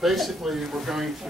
basically, we're going to,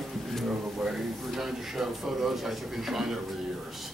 we're going to show photos I took in China over the years.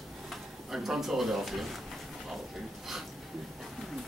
I'm from Philadelphia.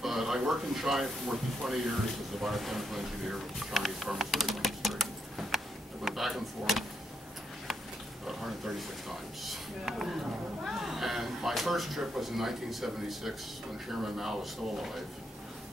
But I worked in China for more than 20 years as a biochemical engineer with the Chinese pharmaceutical industry. I went back and forth about 136 times. And my first trip was in 1976, when Chairman Mao was still alive.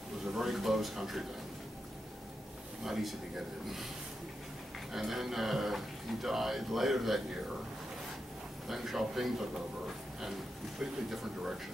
It was a very closed country then, not easy to get in. And then uh, he died later that year. Then Xiaoping took over, and completely different direction.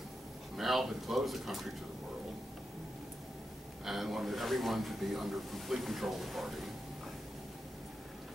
Mao had closed the country to the world, and wanted everyone to be under complete control of the party.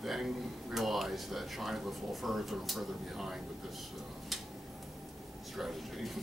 Then realized that China would fall further and further behind with this uh, strategy.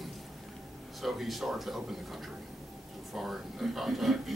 So he started to open the country to foreign contact,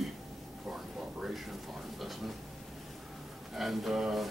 foreign cooperation, foreign investment. And uh,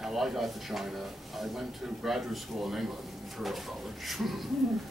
how I got to China, I went to graduate school in England, Imperial College.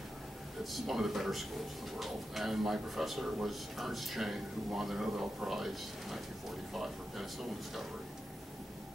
It's one of the better schools in the world. And my professor was Ernst Chain, who won the Nobel Prize in 1945 for penicillin discovery.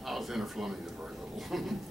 I was in it for only did very little.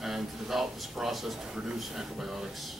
And to develop this process to produce antibiotics,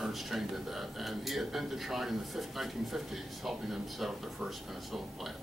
Ernst Chain did that. And he had been to China in the 1950s, helping them set up their first penicillin plant.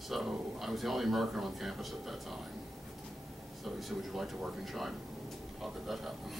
So I was the only American on campus at that time. So he said, would you like to work in China? How did that happen?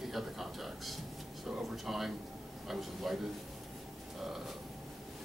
He had the contacts. So over time, I was invited. Uh,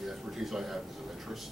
The expertise I had was of interest.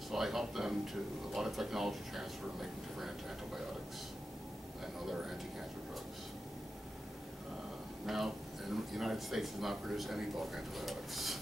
So I helped them to, a lot of technology transfer, making different antibiotics and other anti-cancer drugs. Uh, Now, the United States does not produce any bulk antibiotics.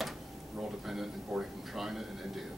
We're all dependent importing from China and India,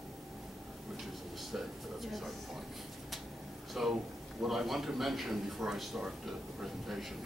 which is a mistake, that's beside the point. So what I want to mention before I start the the presentation,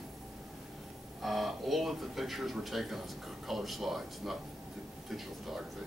uh, all of the pictures were taken as color slides, not di- digital photography.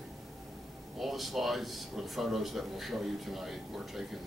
All the slides, or the photos that we'll show you tonight, were taken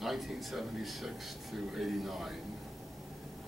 1976 to 89,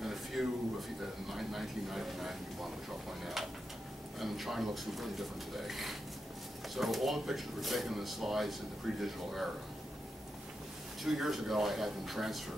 and a few, a few- uh, nine- 1991, which I'll point out. And China looks completely different today. So all the pictures were taken in slides in the pre-digital era. Two years ago, I had them transferred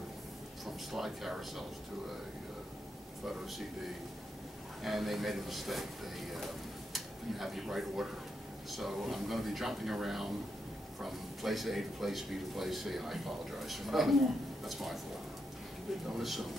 from slide carousels to a uh, photo CD, and they made a mistake. They um, didn't have the right order. So I'm going to be jumping around from place A to place B to place C, and I apologize for that. That's my fault. Don't assume.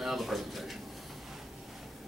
Now the presentation.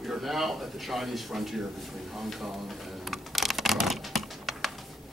We are now at the Chinese frontier between Hong Kong and China.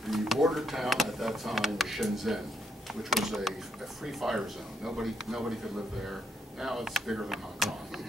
The border town at that time was Shenzhen, which was a, a free fire zone. Nobody, nobody could live there. Now it's bigger than Hong Kong.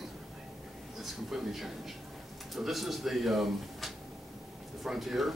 It's completely changed. So this is the, um, the frontier,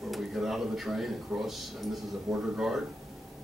where we get out of the train and cross, and this is a border guard,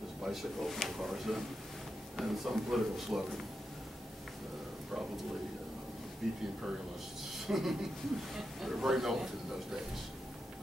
this bicycle, no cars in, and some political slogan, uh, probably uh, beat the imperialists. They were very militant in those days.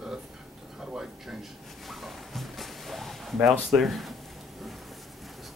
Uh, How do I change? Mouse there?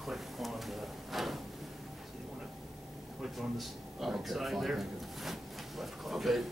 Click on the, so you wanna click on this Oh, right okay, side fine, there. thank. Left click. Okay.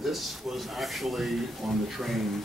This was actually on the train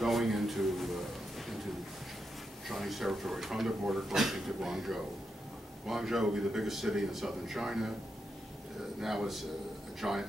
going into, uh, into Chinese territory, from the border crossing to Guangzhou. Guangzhou will be the biggest city in southern China. Uh, Now it's a a giant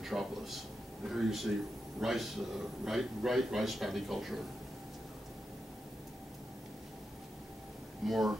metropolis. And here you see rice, uh, right, right, rice paddy culture. More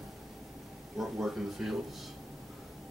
work, work in the fields.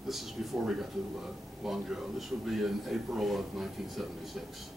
This is before we got to uh. This would be in April of 1976.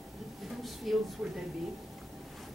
Whose fields would they be?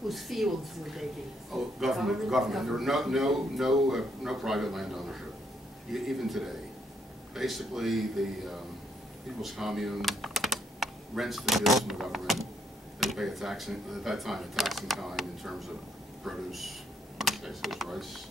Whose fields would they be? Oh, government, government. There were no, no, no, uh, no private land ownership, e- even today. Basically, the um, People's Commune rents the fields from the government. They pay a tax, in- at that time, a tax in kind in terms of produce, in this case, it was rice.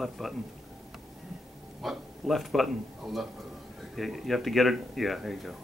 Left button, What? left button. Oh, left, uh, You have to get it, yeah, there you go.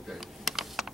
Okay.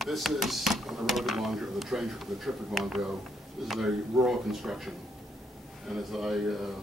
This is on the road to Guangzhou, the train, the trip to. This is a rural construction. And as I uh,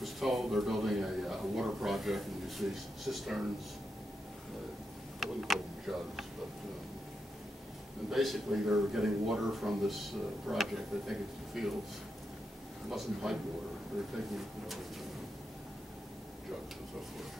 was told, they're building a, uh, a water project, and you see cisterns, uh, I wouldn't call them jugs, but, um, and basically they're getting water from this uh, project, they take it to the fields. It wasn't pipe water, they're taking, you know, jugs and so forth.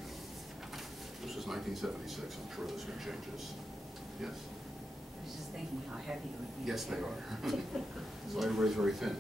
This is nineteen seventy-six, I'm sure this one changes. Yes? I was just thinking how heavy it would be. Yes, they are. So everybody's very thin.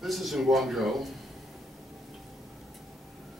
This is in Guangzhou.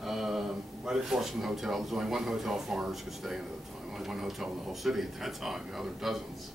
Um, Right across from the hotel, there's only one hotel foreigners could stay in at the time, only one hotel in the whole city at that time, the other dozens.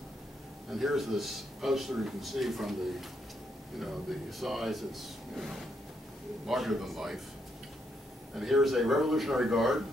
And here's this poster you can see from the, you know, the size, it's, you know, larger than life. And here's a Revolutionary Guard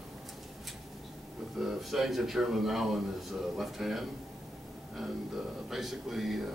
with the sayings of Chairman Mao in his uh, left hand. And uh, basically, uh,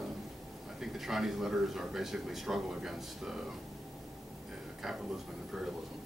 I think the Chinese letters are basically struggle against uh, uh, capitalism and imperialism.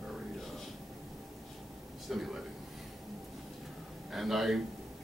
Very uh, stimulating. And I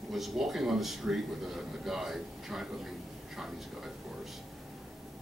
was walking on the street with a a guide, China, I mean, Chinese guy, of course.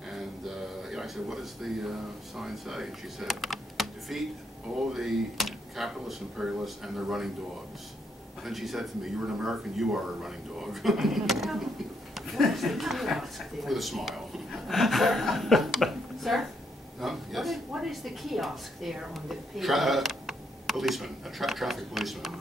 And uh, you know, I said, what does the uh, sign say? And she said, defeat all the capitalists, imperialists, and their running dogs. Then she said to me, you're an American, you are a running dog. What is the kiosk there? With a smile. Sir? What Yes. is, what is the kiosk there on the page? Tra- uh, Policeman, a tra- traffic policeman,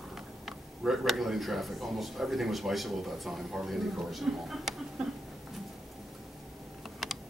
re- regulating traffic. Almost everything was bicycle at that time, hardly any cars at all.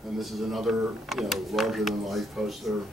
And this is another, you know, larger than life poster,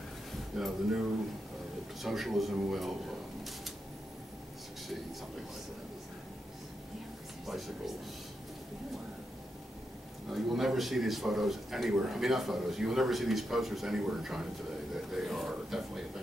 you know, the new uh, socialism will um, succeed, something like that. Bicycles. Now, you will never see these photos anywhere, I mean, not photos, you will never see these posters anywhere in China today. They, they are definitely a thing.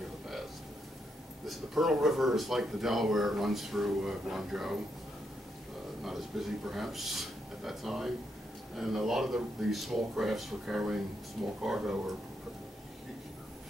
This, the Pearl River is like the Delaware, it runs through uh, Guangzhou. Uh, Not as busy perhaps at that time. And a lot of the, the small crafts for carrying small cargo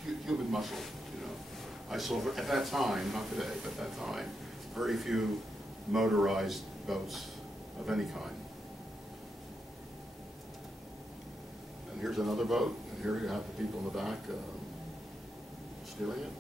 hu- human muscle, you know. I saw, at that time, not today, but at that time, very few motorized boats of any kind. And here's another boat, and here you have the people in the back um, steering it.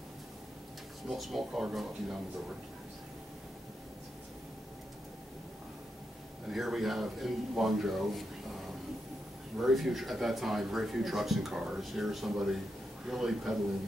Small, small cargo up and down the river. And here we have in Guangzhou, um, very few, at that time, very few trucks and cars. Here's somebody really peddling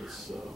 this, um,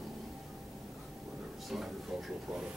whatever, some agricultural product.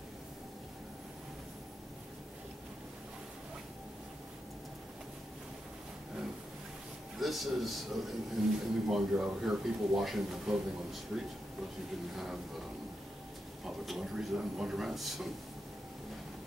this is, uh, in, in in Guangzhou, here are people washing their clothing on the street, because you didn't have, um, public laundries and laundromats.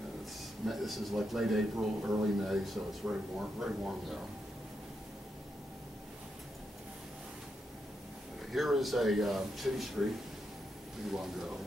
And it's, this is like late April, early May, so it's very warm, very warm now. Here is a, uh, city street in Guangzhou,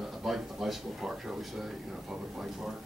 uh, a bike, a bicycle park, shall we say, you know, a public bike park.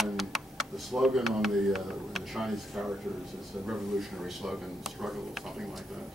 And the slogan on the, uh, the Chinese characters is a revolutionary slogan, struggle, or something like that.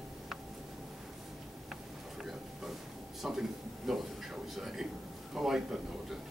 I forget, but something militant, shall we say, polite but militant.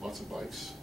Lots of bikes.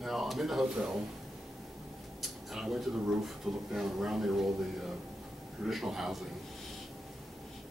Now, I'm in the hotel, and I went to the roof to look down, around there all the uh, traditional housing,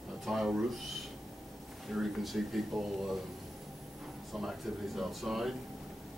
uh, tile roofs. Here you can see people, um, some activities outside.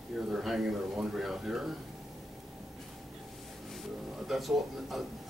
Here they're hanging their laundry out here. And, uh, That's all,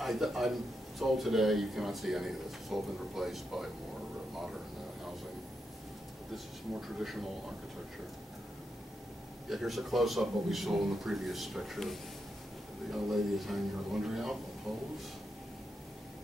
I, I'm told today you cannot see any of this, it's all been replaced by more uh, modern uh, housing. This is more traditional architecture. Yeah, here's a close-up what we saw in the previous picture. The young lady is hanging her laundry out on poles.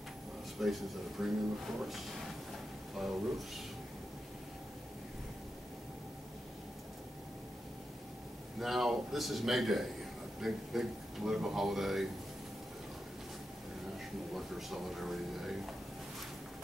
Uh, Spaces at a premium, of course. Tile roofs. Now, this is May Day, a big, big political holiday, International Worker Solidarity Day.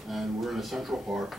And we're in a Central Park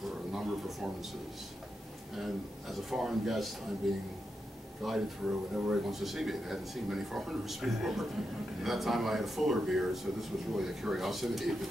for a number of performances. And as a foreign guest, I'm being guided through, and everybody wants to see me. They hadn't seen many foreigners before. At that time, I had a fuller beard, so this was really a curiosity.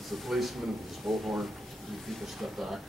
It's a policeman with his bullhorn, people step back.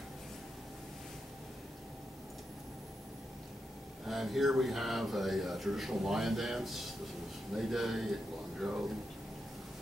And here we have a uh, traditional lion dance. This is May Day in Guangzhou,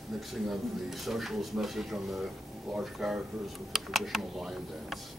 mixing of the socialist message on the large characters with the traditional lion dance,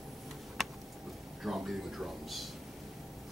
with drum beating with drums.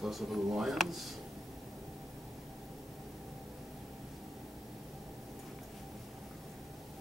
Close up of the lions.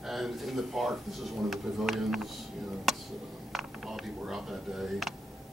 And in the park, this is one of the pavilions, you know, it's, uh, a lot of people were out that day.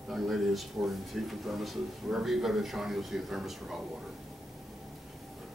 Young lady is pouring tea from thermoses. Wherever you go to China, you'll see a thermos for hot water.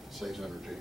Saves energy.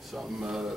Some, uh, um,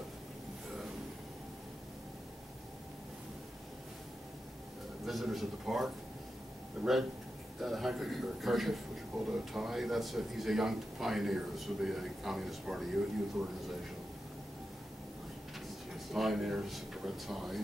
uh, visitors at the park. The red uh, handkerchief kerchief, which is called a tie, that's a, he's a young pioneer. This would be a Communist Party youth organization. Pioneers, a red tie.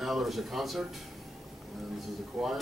Now there's a concert, and this is a choir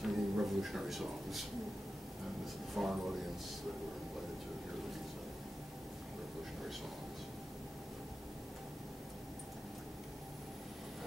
singing revolutionary songs. And this is the foreign audience that were invited to hear these uh, revolutionary songs.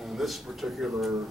And this particular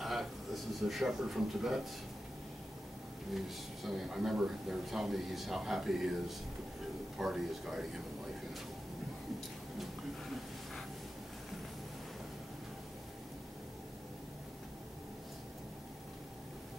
act, this is a shepherd from Tibet. He's saying, I remember they were telling me he's how happy he is, the party is guiding him in life, you know.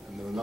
And then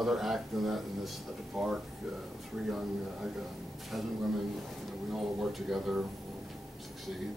in that, in this, at the park, uh, three young uh, peasant women, you know, we all work together, we'll succeed.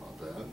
Not bad.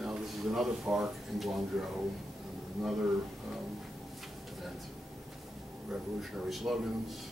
Now, this is another park in Guangzhou, another um, event, revolutionary slogans.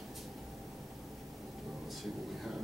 Well, Let's see what we have.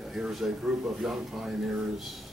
Yeah, here's a group of young pioneers,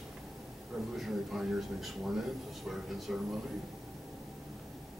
revolutionary pioneers being sworn in, it's a swearing-in ceremony.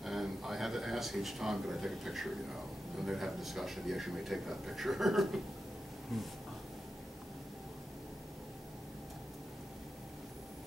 And I had to ask each time, could I take a picture, you know? And they'd have a discussion, yes, you may take that picture.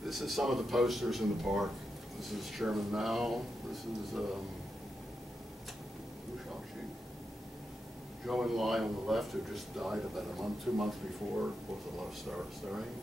This is some of the posters in the park. This is Chairman Mao, this is, um, Shaoqi. Zhou Enlai on the left, who just died about a month, two months before, caused a lot of star, stirring.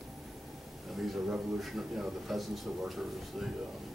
And these are revolutionary, you know, the peasants, the workers, the, um,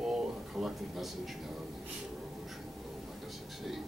all a collective message, you know, the revolution will make us succeed.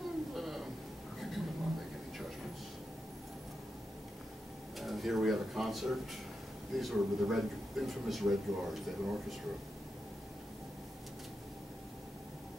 And, um, I'm not making any judgments. And here we have a concert. These were the red, infamous Red Guards, they an orchestra.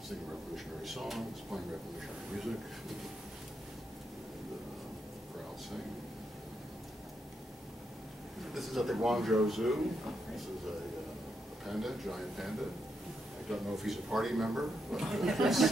Singing revolutionary songs, playing revolutionary music. And, uh, crowd sing. This is at the Guangzhou Zoo. This is a uh, panda, giant panda. I don't know if he's a party member, but yes.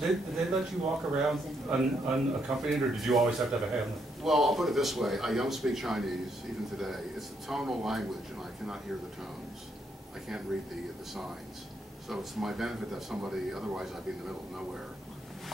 Did they let you walk around un, unaccompanied, or did you always have to have a hand? Well, I'll put it this way, I don't speak Chinese even today. It's a tonal language and I cannot hear the tones. I can't read the, the signs. So it's my benefit that somebody, otherwise I'd be in the middle of nowhere.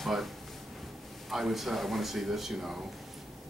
But I would say, I want to see this, you know,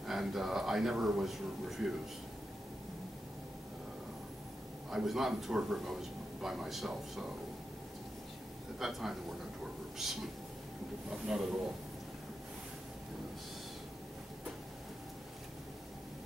and uh, I never was re- refused. Uh, I was not in a tour group, I was by myself, so at that time there were no tour groups. Not- Not at all. Yes.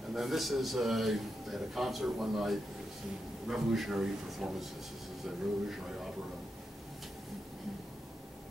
And then this is a, they had a concert one night, some revolutionary performances. This is a revolutionary opera,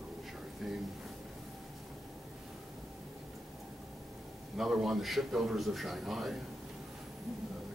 revolutionary theme. Another one, the shipbuilders of Shanghai. Uh,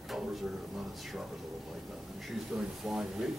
The colors are not as sharp as I would like them. And she's doing a flying leap.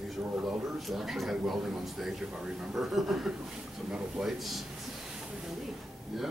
These are all welders. They actually had welding on stage, if I remember. Some metal plates. Yeah.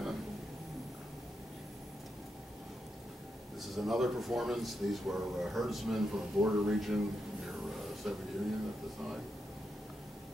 This is another performance. These were uh, herdsmen from a border region near uh, Soviet Union at the time.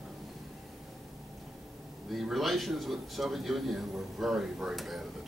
Um, The relations with Soviet Union were very, very bad at the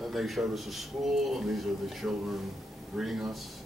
Then they showed us a school, and these are the children greeting us.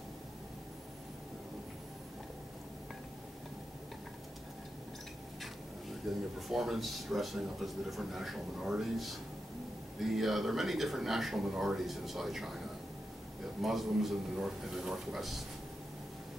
And they're getting a performance, dressing up as the different national minorities. The, uh, there are many different national minorities inside China. You have Muslims in the north, in the northwest,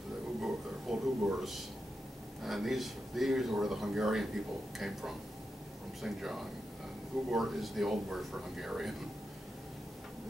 the Uyghur, they're called Uyghurs. And these, these are where the Hungarian people came from, from Xinjiang. And Uyghur is the old word for Hungarian.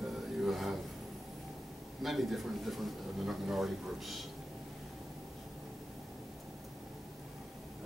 Uh, you have many different, different uh, minority groups.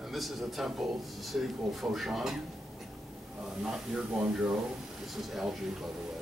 And this is a temple, this is a city called Foshan, uh, not near Guangzhou. This is algae, by the way.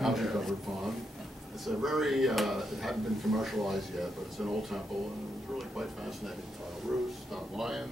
Algae covered pond. It's a very, uh, it hadn't been commercialized yet, but it's an old temple, and it was really quite fascinating. Tile roofs, not lion,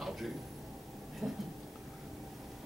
algae.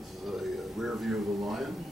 This is a uh, rear view of the lion.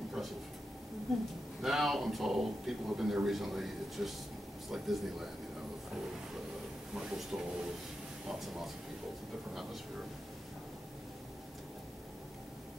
Impressive. Now, I'm told, people who've been there recently, it's just, it's like Disneyland, you know, full of uh, commercial stalls, lots and lots of people, it's a different atmosphere.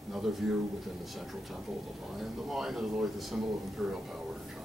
Another view within the central temple, of the lion. The lion is always the symbol of imperial power in China.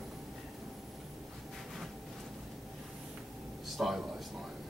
Stylized lion.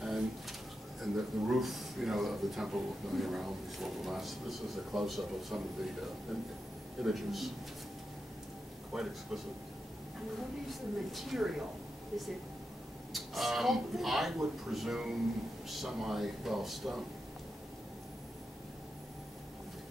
And, and the, the roof, you know, of the temple going around these little glass, this is a close-up of some of the, uh, images. Quite exquisite. And what is the material? Is it Um. I would presume semi, well, stone,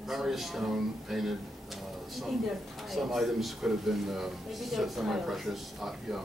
various stone painted, uh, some, some items could have been, um, semi-precious, uh, yeah.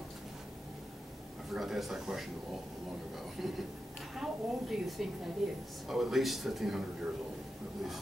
I forgot to ask that question a long ago. How old do you think that is? Oh, at least fifteen hundred years old, at least,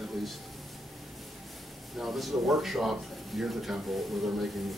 at least. Now, this is a workshop near the temple where they're making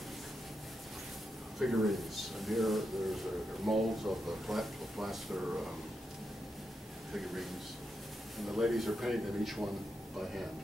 figurines. And here, there's uh, molds of the pla- plaster um, figurines. And the ladies are painting them each one by hand.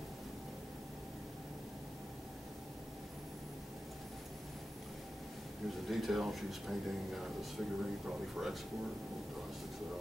Here's a detail. She's painting uh, this figurine probably for export. Uh,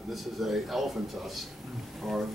and this is a elephant tusk. I'm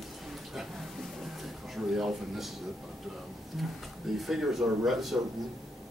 sure the elephant misses it, but um, the figures are re so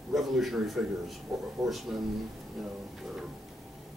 revolutionary figures, or horsemen. You know,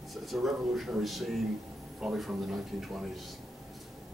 it's, it's, a revolutionary scene, probably from the nineteen twenties,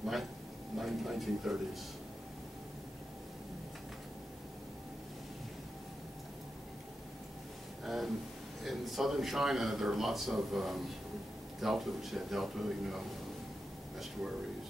nineteen thirties. And in southern China, there are lots of um, delta, we say delta, you know, estuaries.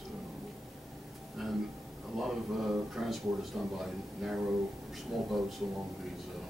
um, And a lot of uh, transport is done by narrow, or small boats along these um,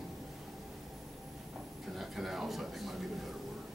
canals, I think might be the better word,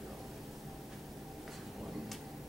one,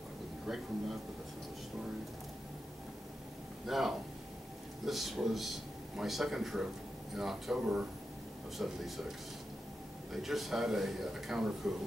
I wouldn't drink from that, but that's another story. Now, this was my second trip in October of seventy-six. They just had a, a counter coup.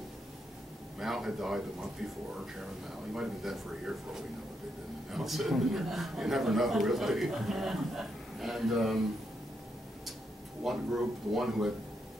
Mao had died the month before, Chairman Mao. He might have been dead for a year for all we know, but they didn't announce it. You never know, really. And, um, one group, the one who had,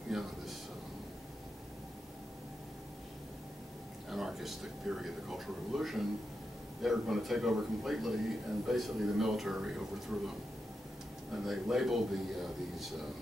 you know, this um, anarchistic theory of the Cultural Revolution, they were gonna take over completely, and basically the military overthrew them. And they labeled the, uh, these, um,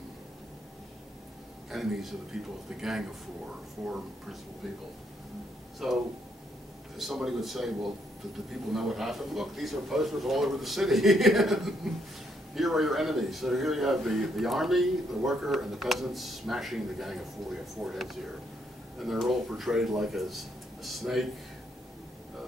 enemies of the people as the Gang of Four, four principal people. So, if somebody would say, well, the people know what happened? Look, these are posters all over the city. Here are your enemies. So here you have the, the army, the worker, and the peasants smashing the Gang of Four. You have four heads here. And they're all portrayed like as a snake. Uh,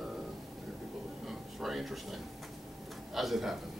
people- oh, It's very interesting, as it happened.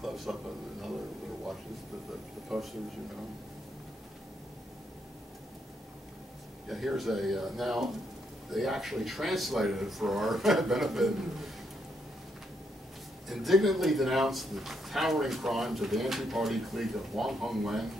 A close-up of another little watches, the, the the posters, you know. Yeah, here's a, uh, now, they actually translated it for our benefit. Indignantly denounced the towering crimes of the anti-party clique of Wang Hongwen,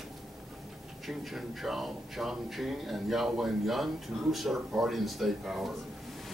Ching Chen Chao, Chang Ching, and Yao Wen Yun to usurp party and state power.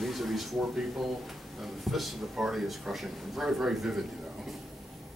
These are these four people, and the fist of the party is crushing them. Very, very vivid, you know.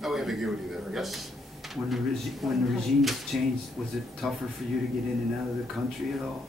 No ambiguity there, I guess. When the regi- when the regimes changed, was it tougher for you to get in and out of the country at all?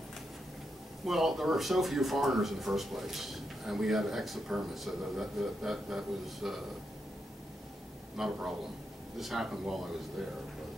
Well, there were so few foreigners in the first place, and we had exit permits, so that, that- that, that, that was, uh, not a problem. This happened while I was there, but,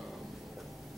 um,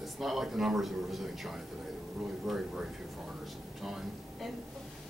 it's not like the numbers that were visiting China today. There were really very, very few foreigners at the time. And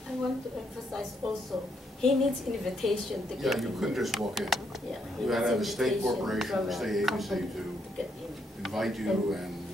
I want to emphasize also, he needs invitation to Yeah, get in. Yeah, you couldn't just walk in. Yeah. he You had to have a state invitation corporation, from or a state agency company to get in. invite you And- and, um,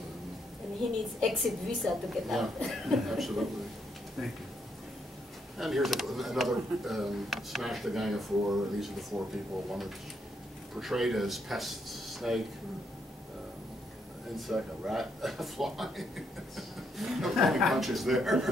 and he needs exit visa to get Yeah, out. absolutely. Thank you. And here's a- another, um, smash the gang of four, these are the four people, one that's portrayed as pest, snake, um, insect, a rat, a fly. No throwing punches there.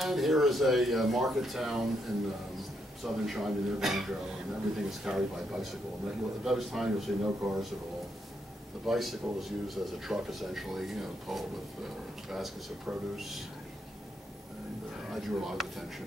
And here is a uh, market town in um, southern China near Guangzhou, and everything is carried by bicycle. And At those times, you'll see no cars at all. The bicycle is used as a truck essentially, you know, pulled with uh, baskets of produce. And uh, I drew a lot of attention,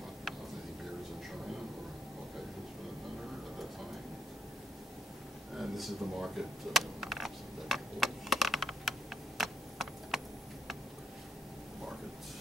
not many beers in China, or Caucasians for that matter, at that time. And this is the market, uh, some vegetables. Markets.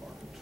Market.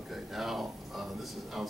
Okay, now, uh,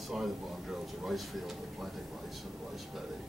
this is outside of Guangzhou, it's a rice field, they're planting rice and rice paddy.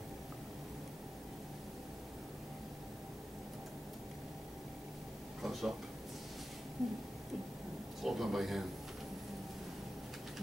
Close up. It's all done by hand.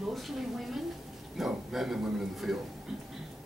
Mostly women? No, men and women in the field.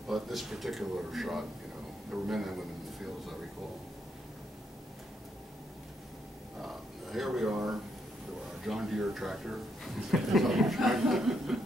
But this particular shot, you know, there were men and women in the field, as I recall. Uh, now Here we are, there our John Deere tractor.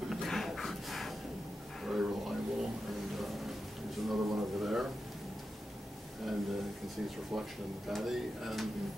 reflection in the. And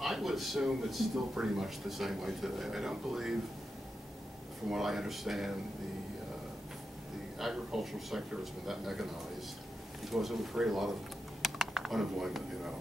I would assume it's still pretty much the same way today. I don't believe, from what I understand, the, uh, the agricultural sector has been that mechanized because it would create a lot of unemployment, you know.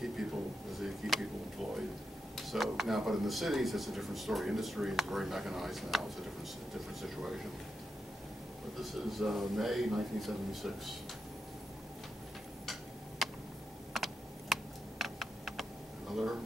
Keep people busy, keep people employed. So now, but in the cities, it's a different story. Industry is very mechanized now. It's a different, different situation. But this is uh, May 1976. The,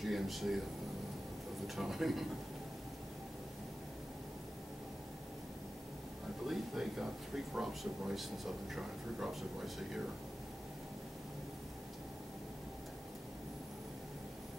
GMC of, uh, of the time. I believe they got three crops of rice in southern China, three crops of rice a year.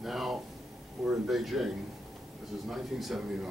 Now, we're in Beijing. This is 1979.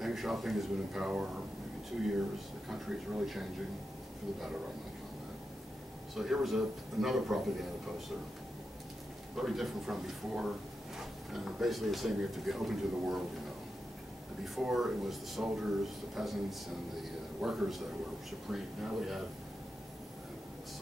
Deng Xiaoping has been in power maybe two years. The country is really changing better, might comment. So here was a, another propaganda poster, very different from before, and basically saying we have to be open to the world, you know. And before, it was the soldiers, the peasants, and the uh, workers that were supreme. Now we have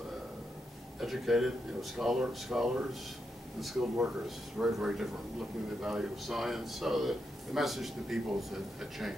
uh, educated, you know, scholar, scholars and skilled workers. It's very, very different, looking at the value of science, so the, the message to people had changed.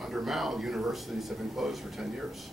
Under Mao, universities have been closed for ten years.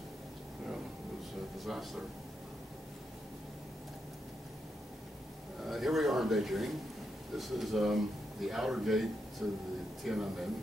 You know, it was a disaster. Uh, here we are in Beijing. This is, um, the outer gate to the Tiananmen.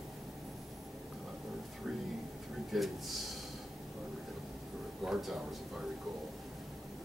Uh, there are three, three gates, guard towers, if I recall.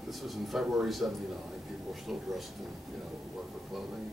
This was in February seventy-nine, people were still dressed in, you know, worker clothing.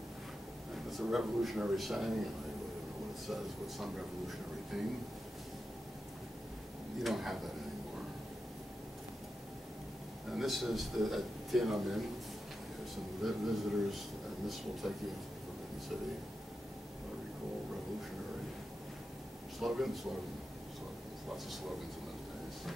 And it's a revolutionary saying, and I don't know what it says, but some revolutionary theme. You don't have that anymore. And this is the, Tiananmen, some visitors, and this will take you into Forbidden City. I recall revolutionary slogan, slogan, slogans, lots of slogans in those days.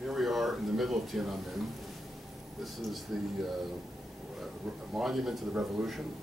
Here we are in the middle of Tiananmen. This is the uh, monument to the revolution.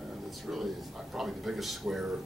And it's really, it's probably the biggest square,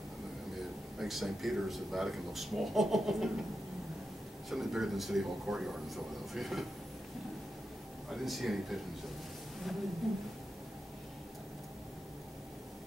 makes St. Peter's and Vatican look small. Something bigger than City Hall courtyard in Philadelphia. I didn't see any pigeons in.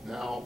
Now,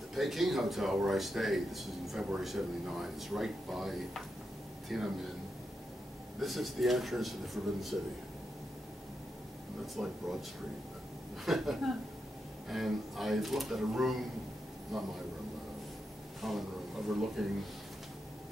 the Peking Hotel where I stayed, this is in February seventy-nine, it's right by Tiananmen. This is the entrance to the Forbidden City. And that's like Broad Street. And I looked at a room, not my room, overlooking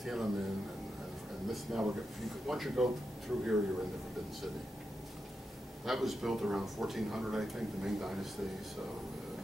Tiananmen, and, and- and this now, we're, you, once you go through here, you're in the Forbidden City. That was built around fourteen hundred, I think, the Ming Dynasty, so uh,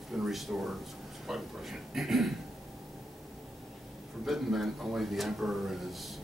it's been restored, it's it's quite impressive. Forbidden meant only the emperor and his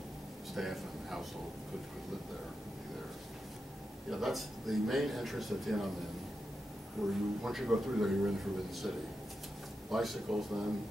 staff and household could, could live there, be there. Yeah, that's the main entrance to Tiananmen, where you, once you go through there, you're in the Forbidden City. Bicycles then,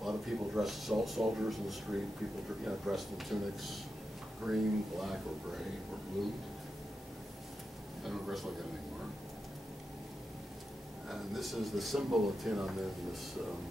a lot of people dressed, sol- soldiers in the street, people, you know, dressed in tunics, green, black, or gray, or blue. I don't dress like that anymore. And this is the symbol of Tiananmen, this um,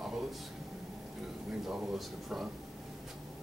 obelisk, you know, named obelisk in front.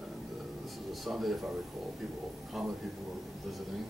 And uh, this is a Sunday, if I recall, people, common people were visiting.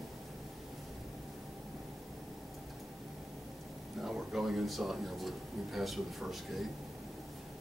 Now we're going inside, you know, we passed through the first gate.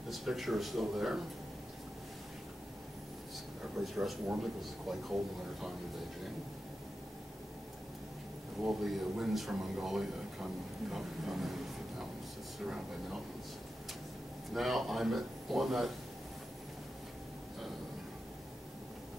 This picture is still there. Everybody's dressed warmly because it's quite cold in the wintertime in Beijing. All the uh, winds from Mongolia come, come, come in with the mountains, it's surrounded by mountains. Now, I'm at- on that uh,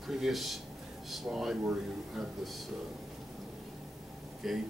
previous slide where you had this uh, gate,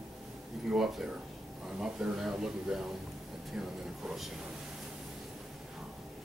you can go up there. I'm up there now looking down at Tiananmen crossing.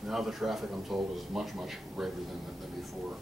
Now the traffic, I'm told, is much, much greater than, than before.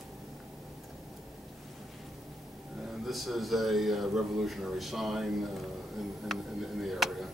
And this is a uh, revolutionary sign uh, in, in, in- in the area.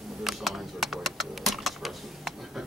And Their signs are quite uh, expressive.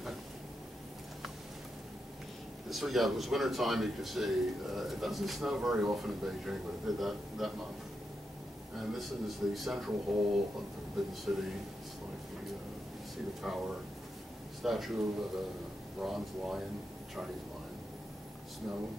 So, yeah, it was winter time, you can see, uh, it doesn't snow very often in Beijing, but it did that, that month. And this is the central hall of the Forbidden City, it's like the uh, seat of power, statue of a bronze lion, Chinese lion, snow.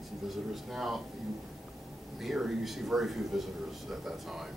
You See visitors, now, you, here, you see very few visitors at that time.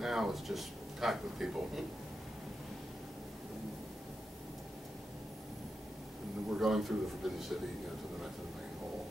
Now, it's just packed with people. And we're going through the Forbidden City, you know, to the, to the main hall.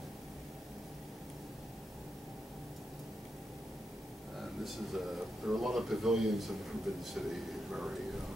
And this is a, there are a lot of pavilions in Forbidden City, very, uh,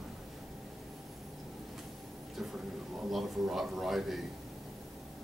different, a lot of variety.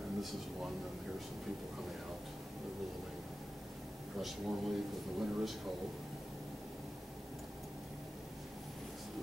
And this is one, and here's some people coming out, they're visiting, dressed warmly, because the winter is cold.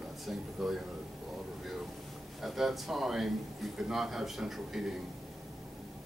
That same pavilion, a broader view. At that time, you could not have central heating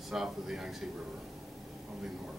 south of the Yangtze River, only north.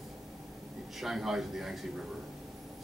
Shanghai is the Yangtze River,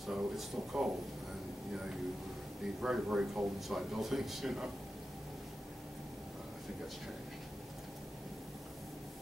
so it's still cold, and, you know, you be very, very cold inside buildings, you know. I think that's changed.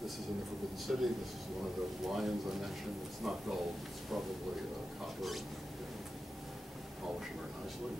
This is in the Forbidden City, this is one of those lions I mentioned, it's not gold, it's probably copper, you know, polished very nicely.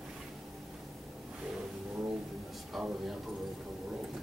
The world, and this power of the emperor over the world.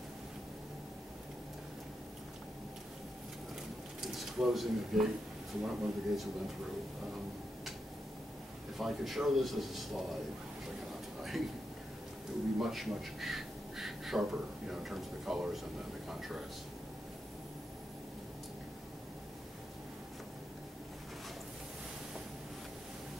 Um, It's closing the gate, it's one one of the gates we went through. Um, If I could show this as a slide, which I cannot tonight, it would be much, much sh- sh- sharper, you know, in terms of the colors and the- the contrast.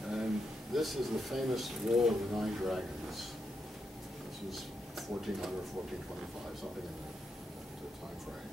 And this is the famous Wall of the Nine Dragons. This was 1400, 1425, something in the, time frame.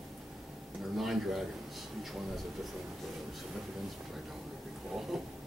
And there are nine dragons, each one has a different uh, significance, which I don't recall.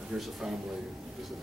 And here's a family visiting.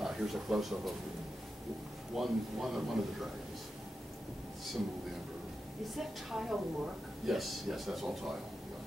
Ah, here's a close-up of one, one, one of the dragons, symbol of the emperor. Is that tile work? Yes, yes, that's all tile, yeah.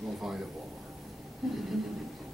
You won't find it at Walmart.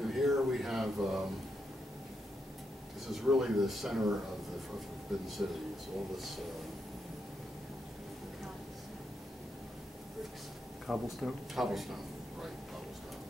And here we have, um, this is really the center of the of the Forbidden City, it's all this, uh, Cobblestone? cobblestone, right, cobblestone.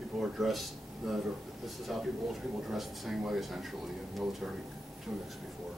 People are dressed, that are, this is how people, people dress the same way essentially, in military tunics before.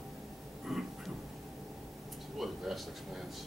It's really a vast expanse.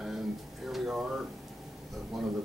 And here we are, at one of the,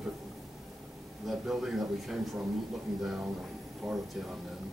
that building that we came from, looking down on part of town Tiananmen.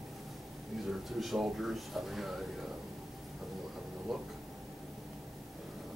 These are two soldiers having a, uh, having a, having a look. Uh,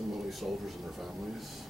Similarly, soldiers and their families.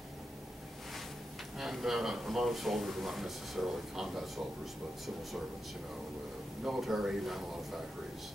And uh, a lot of soldiers are not necessarily combat soldiers, but civil servants, you know, uh, military, ran a lot of factories.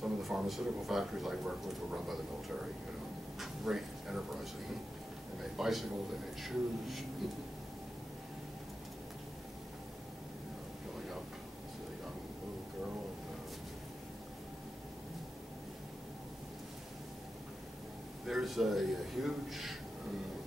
Some of the pharmaceutical factories I worked with were run by the military, you know, great enterprising. They made bicycles, they made shoes. Here's a, a huge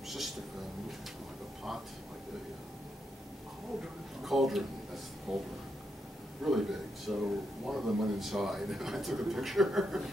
cistern, um, like a pot, like a uh, cauldron, that's the cauldron, really big. So one of them went inside, and I took a picture.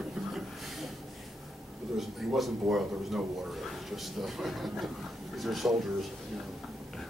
But there was, he wasn't boiled, there was no water, it was just, uh, because they're soldiers, you know.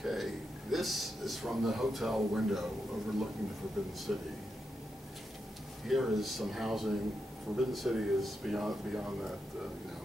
Okay, this is from the hotel window overlooking the Forbidden City. Here is some housing, Forbidden City is beyond, beyond that, uh, you know,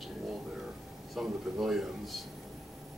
the- wall there. Some of the pavilions,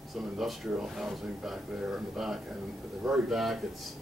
some industrial housing back there in the back, and at the very back, it's,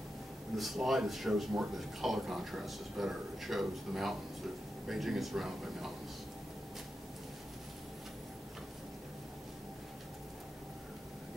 in the slide, it shows more, the color contrast is better, it shows the mountains, Beijing is surrounded by mountains.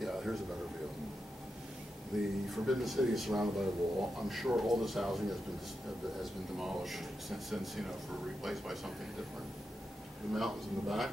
Yeah, here's a better view. The Forbidden City is surrounded by a wall. I'm sure all this housing has been, has been demolished since, since, you know, for replaced by something different. The mountains in the back.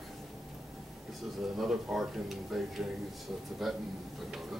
This is another park in Beijing, it's a Tibetan pagoda.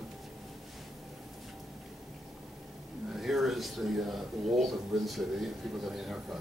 And here is the, uh, the wall of the Forbidden City, people getting a haircut.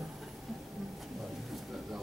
At the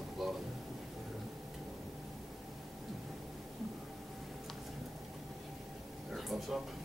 up.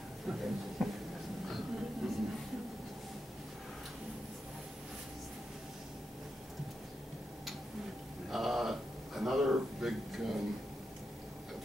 Uh, Another big um,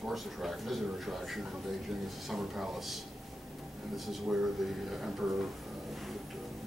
tourist attraction, visitor attraction in Beijing is the Summer Palace. And this is where the uh, emperor uh, would, um,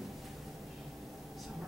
Summer.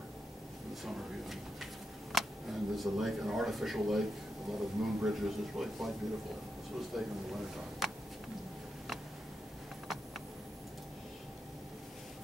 in the summer, yeah. And there's a lake, an artificial lake, a lot of moon bridges, it's really quite beautiful. This was taken in the wintertime.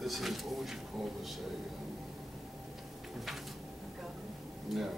This is, what would you call this, a, um, no, um,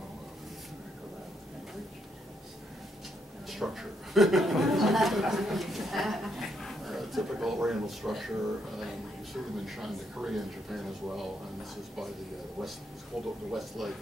structure. Uh, Typical oriental structure, um, you see them in China, Korea and Japan as well, and this is by the uh, west, it's called the West Lake,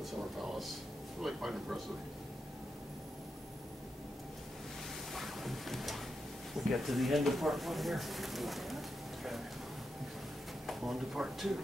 the Summer Palace. It's really quite impressive. We'll get to the end of part one here. On to part two.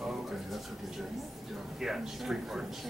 Oh, okay, that's what they did, yeah. Yeah, it's three parts.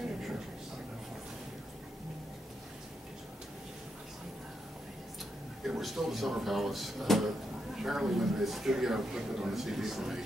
Yeah, we're still at the Summer Palace. Uh, Apparently, when the studio put it on the CD for me,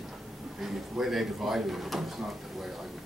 the way they divided it was not the way I would,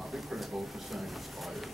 I'll be critical for saying it's divided.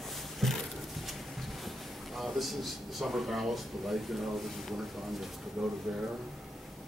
Uh, This is the Summer Palace, the lake, you know, this is winter time to go to there.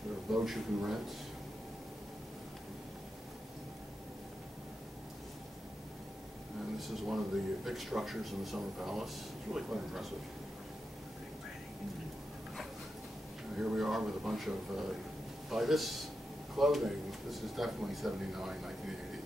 There are boats you can rent. And this is one of the big structures in the Summer Palace. It's really quite impressive. And Here we are with a bunch of, uh, by this clothing, this is definitely 79, 1980.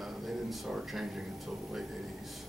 Uh, They didn't start changing until the late 80s.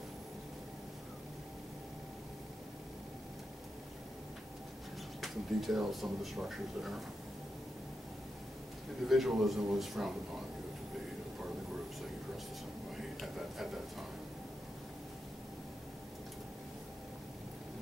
Details, some of the structures there. Individualism was frowned upon, you to be a part of the group, so you dressed the same way at that, at that time.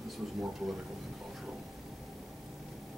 This was more political than cultural.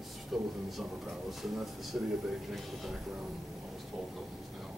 It's still within the Summer Palace, and that's the city of Beijing in the background, all those tall buildings now.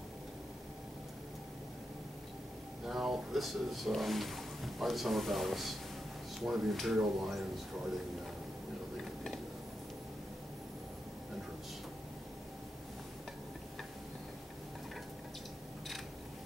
Now, this is, um, by the Summer Palace, it's one of the imperial lions guarding, uh, you know, the, the, uh, entrance.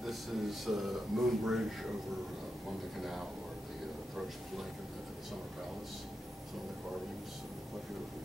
This is, uh, Moon Bridge over, uh, London Canal, or the uh, approach to the lake in the, Summer Palace, some of the carvings, quite beautiful.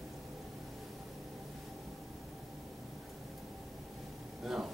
Now,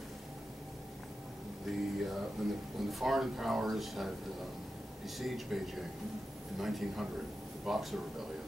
the, uh, when the, when the foreign powers had um, besieged Beijing in nineteen hundred, the Boxer Rebellion,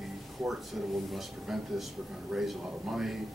the court said, well, we must prevent this, we're gonna raise a lot of money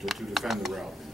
to, to defend the know.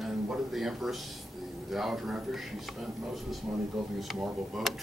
And what did the Empress, the Dowager Empress, she spent most of this money building this marble boat.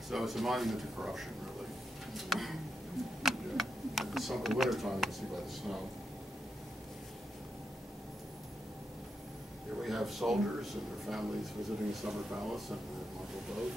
So it's a monument to corruption, really. Yeah. In wintertime, you can see by the snow. Here we have soldiers and their families visiting the summer palace and the marble boat.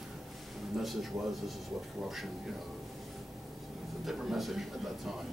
And the message was, this is what corruption, you know, it's a different message at that time.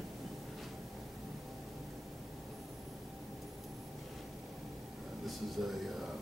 Uh, This is a, um,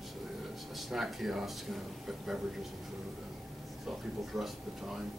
just a- a snack kiosk, you know, be- beverages and food, and saw people dressed at the time.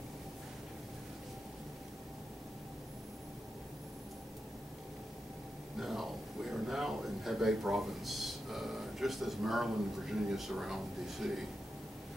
Now, we are now in Hebei province, uh, just as Maryland and Virginia surround DC.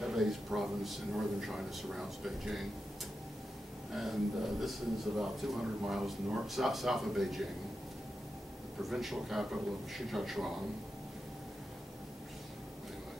Hebei's province in northern China surrounds Beijing. And uh, this is about two hundred miles north, south, south of Beijing, the provincial capital of Shijiazhuang. Anyway,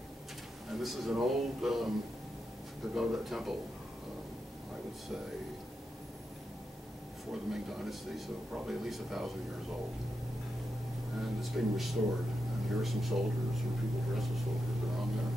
and this is an old um, pagoda temple, um, I would say, before the Ming Dynasty, so probably at least a thousand years old. And it's being restored, and here are some soldiers, or people dressed as soldiers around there.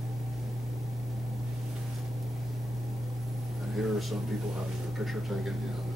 And here are some people having their picture taken, you know,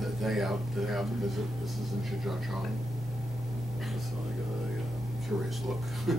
the day out, the day out to visit, this is in Shijiazhuang. So I got a uh, curious look.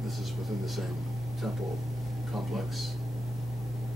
And This is within the same temple complex.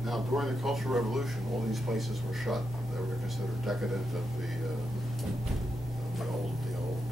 Now, during the Cultural Revolution, all these places were shut. They were considered decadent of the, uh, of the old, the old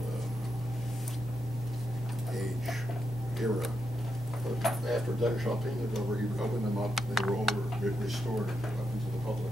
uh, age era. But after Deng Xiaoping took over, he opened them up, they were all re- restored open to the public.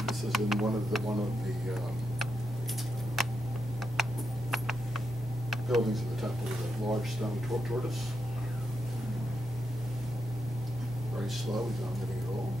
And This is in one of the, one of the um, buildings of the temple, the large stone tor- tortoise. Very slow, he's not moving at all.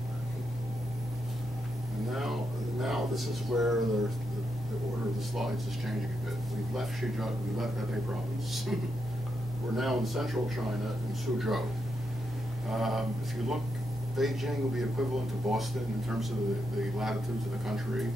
And now, now this is where the, the order of the slides is changing a bit. We've left Shijiaz, we left Hebei province. We're now in central China, in Suzhou. Um, If you look, Beijing will be equivalent to Boston in terms of the, the latitudes of the country.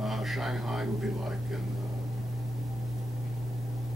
Uh, Shanghai would be like in uh,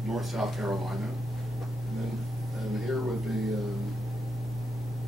North South Carolina. And then, and here would be, um,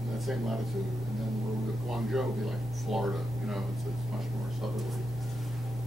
in that same latitude, and then Guangzhou would be like Florida, you know, it's, it's much more southerly.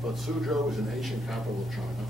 But Suzhou is an ancient capital of China.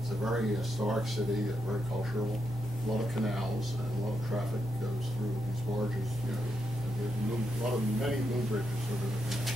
It's a very historic city, very cultural, a lot of canals, and a lot of traffic goes through these barges, you know, a lot of, many moon bridges over the canals.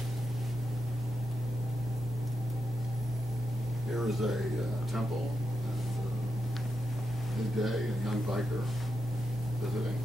Here is a uh, temple, midday, a young biker visiting.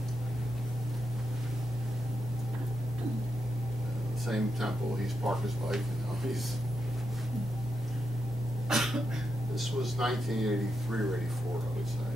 Uh, Same temple, he's parked his bike, you know, he's. This was nineteen eighty-three or eighty-four, I would say.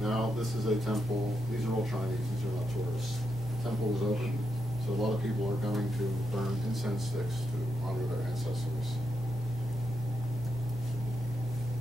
Now, this is a temple, these are all Chinese, these are not tourists. The Temple was open, so a lot of people are going to burn incense sticks to honor their ancestors.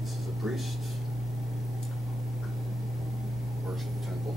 This is a priest, the temple.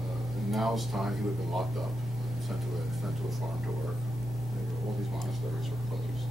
Uh, Mao's time, he would have been locked up, and sent to a, sent to a farm to work. Were- All these monasteries were closed.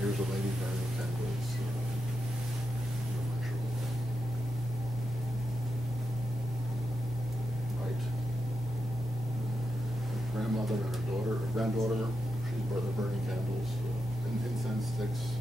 Here's a lady burning candles. Right. Her Grandmother and her daughter, her granddaughter, she's they're burning candles, uh, in- incense sticks.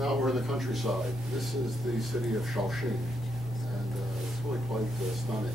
Now we're in the countryside. This is the city of Shaoxing, and uh, it's really quite uh, stunning.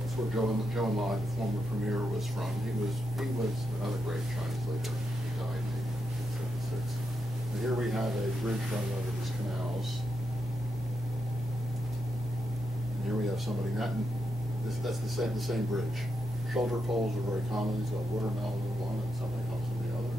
That's where Zhou, Zhou Enlai the former premier, was from. He was, he was another great Chinese leader. He died in eighteen seventy-six. And here we have a bridge running over these canals. And here we have somebody, not, this, that's the same, the same bridge. Shoulder poles are very common, it's got watermelon and something else in the other.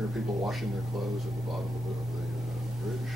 Here are people washing their clothes at the bottom of the, of the uh, bridge.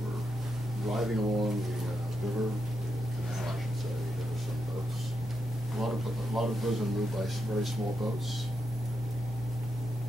Uh, We're driving along the uh, river, the canal, I should say, there are some boats. A lot of, a lot of those are moved by very small boats.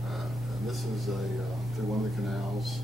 Uh, And this is a, uh, through one of the canals,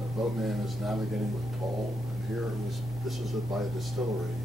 a boatman is navigating with pole, and here it was, this is by a distillery.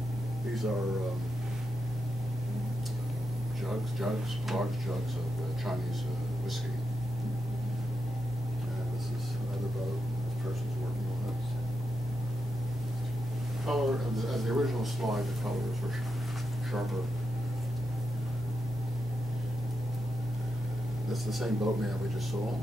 These are um, jugs, jugs, large jugs of uh, Chinese uh, whiskey. And this is another boat, this person's working on it. Color, as as the original slide, the colors were sh- sharper. That's the same boatman we just saw,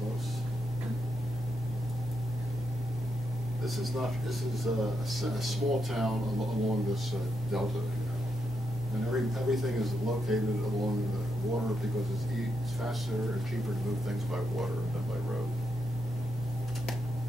close. This is not, this is a, a small town along this uh, delta. And every, everything is located along the water because it's e- it's faster and cheaper to move things by water than by road.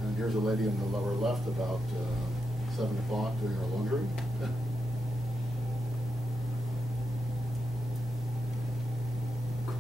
And here's a lady in the lower left about uh, seven o'clock doing her laundry.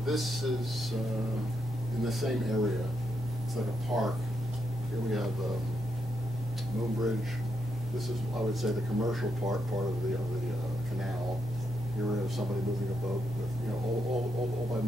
This is uh, in the same area. It's like a park. Here we have um, Moon Bridge. This is, I would say, the commercial part, part of the, of the uh. We have somebody moving a boat with, you know, all, all, all all by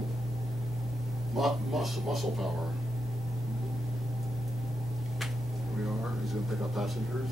mu- muscle, muscle power. Here we are, he's gonna pick up passengers.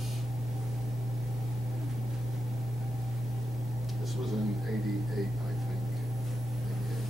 This was in eighty-eight, I think. 88.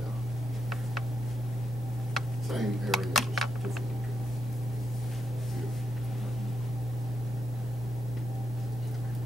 Yeah. Same area, just different. view.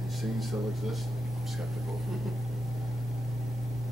Scenes still exist, skeptical.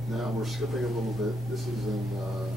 Now, we're skipping a little bit, this is in uh,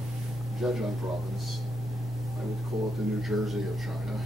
Zhejiang province. I would call it the New Jersey of China.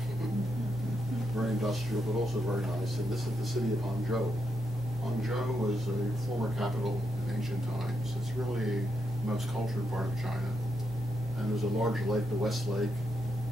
Very industrial, but also very nice, and this is the city of Hangzhou. Hangzhou was a former capital in ancient times. It's really the most cultured part of China. And there's a large lake, the West Lake,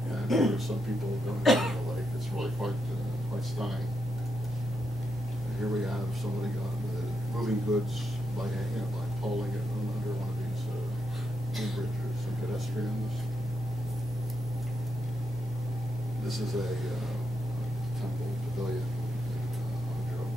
and there's some people going down the lake. It's really quite, uh, quite stunning. And here we have somebody going, uh, moving goods by, you know, by poling it un- under one of these, uh, bridges and pedestrians. This is a, uh, temple pavilion in uh, Hangzhou.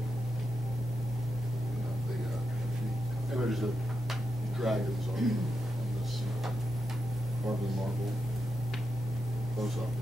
Have the, uh, images of dragons on, on this, uh, marble, close up.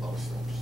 Lot of steps.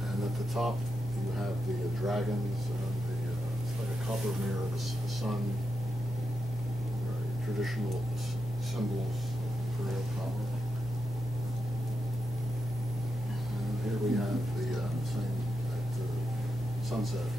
And at top, you have the uh, dragons and the, uh, it's like a copper mirror the sun. Very traditional symbols of imperial power. And here we have the uh, same, at uh, sunset,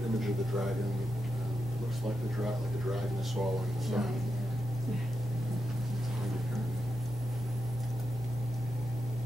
the image of the dragon, and it looks like the dra, like a dragon is swallowing the sun.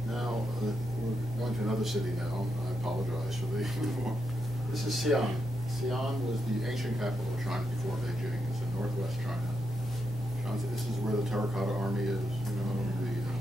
Now, uh, we're going to another city now, I apologize for the, this is Xi'an. Xi'an was the ancient capital of China before Beijing, it's in northwest China. China- This is where the terracotta army is, you know, the, uh,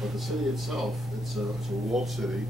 but the city itself, it's a, it's a walled city,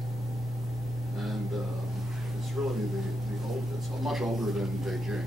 and um, it's really the, the old, it's much older than Beijing.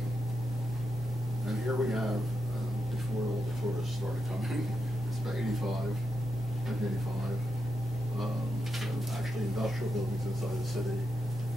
And here we have, uh, before all the tourists started coming, it's about eighty-five, nineteen eighty-five. Um, actually industrial buildings inside the city.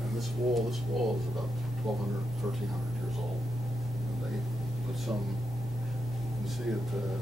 And this wall, this wall is about 1,200, 1,300 years old. And they put some, you see at uh,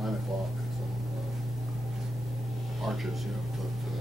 nine o'clock, some uh, arches, you know, put uh,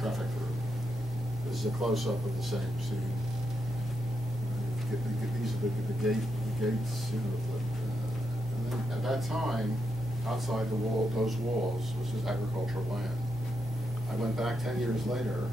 traffic through. This is a close-up of the same scene. These are the, the gate, the gates, you know, but, uh, and then at that time, outside the wall, those walls, was just agricultural land. I went back ten years later,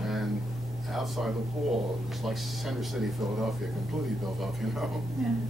and outside the wall, it was like Center City, Philadelphia, completely built up, you know? And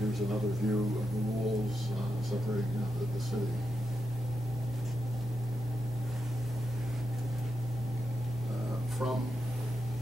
here's another view of the walls uh, separating, you know, the, the city. Uh, From,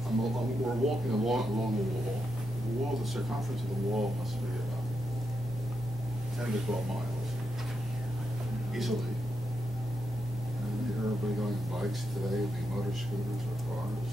I'm, I'm- we're walking along, along the wall. The wall, the circumference of the wall must be about ten to twelve miles, easily. And everybody going on bikes today, would be motor scooters or cars.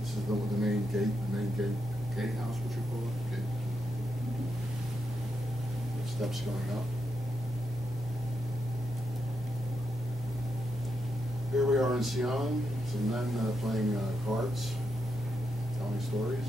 This is the, the main gate, the main gate, gatehouse, what you call it, gate. The Steps going up. Here we are in Xi'an, some men uh, playing uh, cards, telling stories.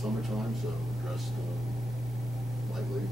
Summertime, so dressed uh, lightly.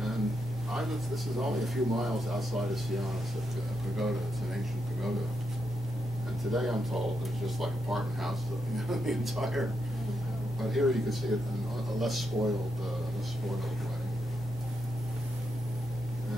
And I was, this is only a few miles outside of Xi'an, it's a a pagoda, it's an ancient pagoda. And today I'm told there's just like apartment houses, you the entire, but here you can see it in a- a less spoiled, uh, less spoiled way.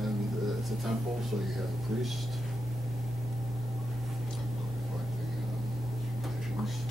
And uh, it's a temple, so you have a priest. Reflecting, um, traditions.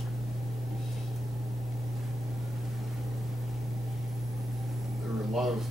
There are a lot of,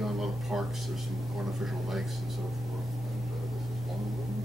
around Xi'an, a lot of parks, there's some artificial lakes and so forth, and uh, this is one of them.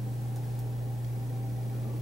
Uh,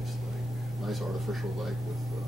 Nice lake, nice artificial lake with, uh,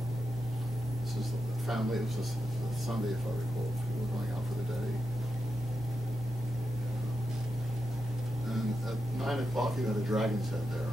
this is the family, it was a a Sunday if I recall, people were going out for the day. And at nine o'clock, you got a dragon's head there.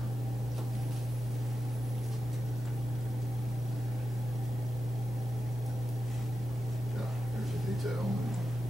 Yeah, here's a detail.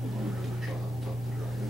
There's a child on top of the dragon.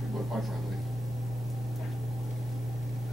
People are quite friendly.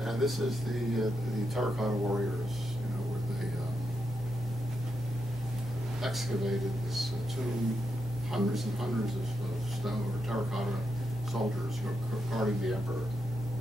And this is the, uh, the terracotta warriors, you know, where they, um, excavated this uh, tomb, hundreds and hundreds of of stone or terracotta soldiers who are guarding the emperor.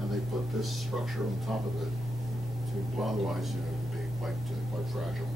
And they put this structure on top of it to, well, otherwise, you know, it would be quite, uh, quite fragile.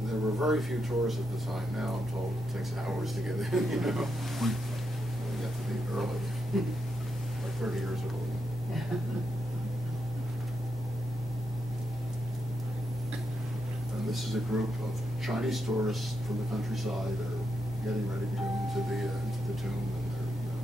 And There were very few tours at the time. Now I'm told it takes hours to get in, you know. You have to be early, like thirty years early. And this is a group of Chinese tourists from the countryside that are getting ready to go into the, uh, into the tomb and they're, you know,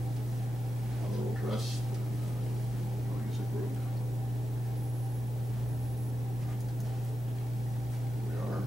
how they're dressed and, uh, going as a group. Here we are.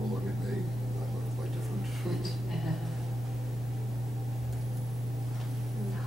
Oh, look at me, I look quite different.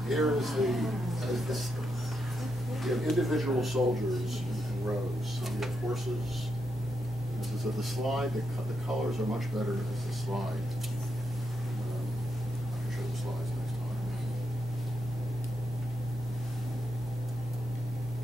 Here is the, as this, you have individual soldiers in rows, so you have horses. This is the slide, the, co- the colors are much better as the slide. Um, I can show the slides next time.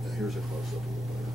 Yeah, here's a close-up a little better.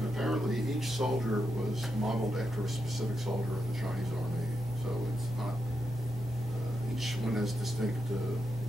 And apparently, each soldier was modeled after a specific soldier in the Chinese army, so it's not, uh, each one has distinct uh,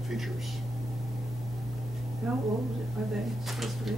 features. How old are they supposed to be?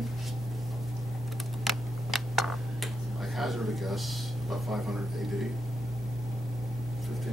Hazard a guess, about five hundred AD, 15,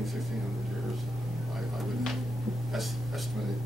1600 years, I, I would es- estimate.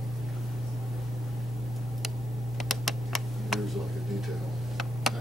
Here's like a detail,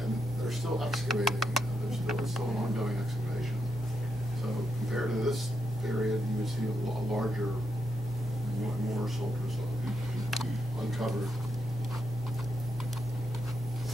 and they're still excavating, there's still, it's still an ongoing excavation. So compared to this period, you would see a larger, more, more soldiers uncovered.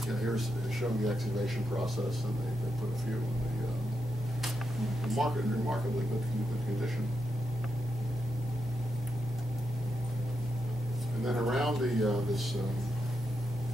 Yeah, here's showing the excavation process, and they, they put a few in the, uh, market, remarkably good, good condition. And then around the, uh, this, um,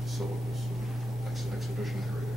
so, this uh, ex- exhibition area,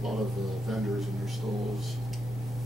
a lot of vendors in their stalls,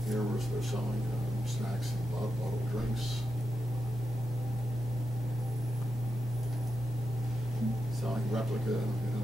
here was, they're selling, um, snacks and bottled, drinks. Selling replica. You know,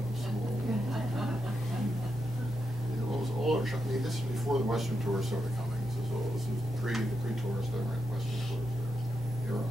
it was all, I mean, this is before the Western tourists started coming, this is all, this is pre, the pre-tourist era, Western tourist era. Uh,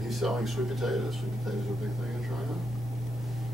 He's selling sweet potatoes, sweet potatoes are a big thing in China.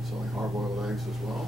Selling hard-boiled eggs as well,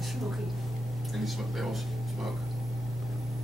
Smoky. and he smoke, they all smoke.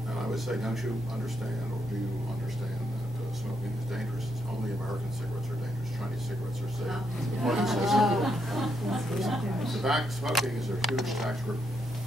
And I would say, don't you understand, or do you understand that uh, smoking is dangerous? It's only American cigarettes are dangerous, Chinese cigarettes are safe. The party says so. Tobacco, smoking is a huge tax re-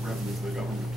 revenue for the government.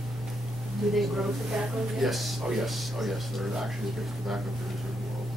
Do they grow tobacco there? Yes, oh yes, oh yes, they're actually the biggest tobacco producer in the world.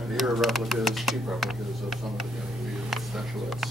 And here are replicas, cheap replicas of some of the, you know, the statuettes.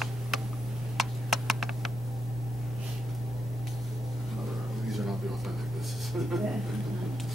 Another- These are not the authentic, this is.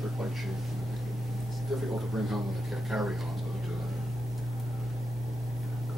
They're quite cheap. It's difficult to bring home in a carry-on, but,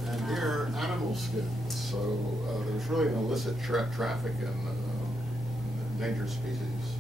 uh, and here, animal skins, so, uh, there's really an illicit tra- traffic in, uh, endangered species.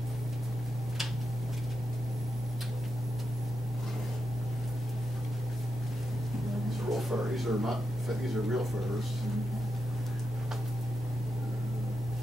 These are all fur, these are not, these are real furs. Uh,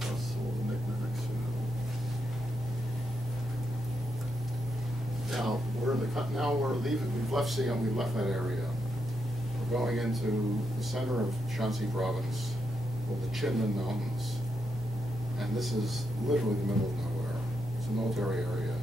Plus all the knickknacks, you know. Now, we're in the, cut- now we're leaving, we've left Xi'an, we've left that area. We're going into the center of Shaanxi province, called the Qinling Mountains. and this is literally the middle of nowhere. It's a military area,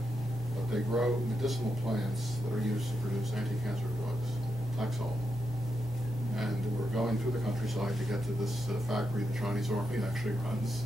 but they grow medicinal plants that are used to produce anti-cancer drugs, Taxol. And we're going through the countryside to get to this uh, factory the Chinese army actually runs.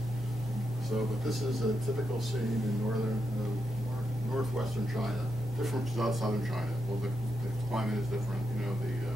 So, but this is a typical scene in northern, uh, northwestern China, different from southern China. Well, the, the climate is different, you know, the, uh,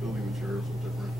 building materials are different.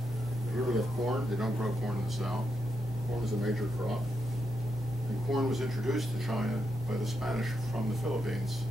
Here we have corn, they don't grow corn in the south. Corn is a major crop. And corn was introduced to China by the Spanish from the Philippines.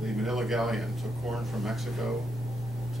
The Manila Galleon took corn from Mexico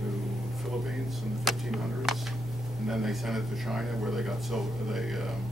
to the Philippines in the fifteen hundreds, and then they sent it to China where they got silver, they, um,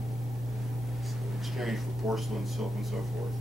exchanged for porcelain, silk, and so forth.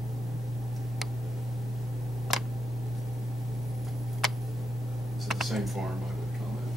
This is the same farm, I would comment.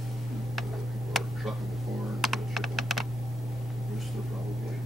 Uh, People are trucking the corn, the chicken, rooster probably.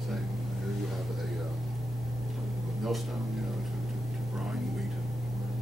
Same, here you have a, uh, millstone, you know, to, to to grind wheat and, uh,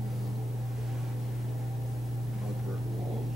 mud brick walls.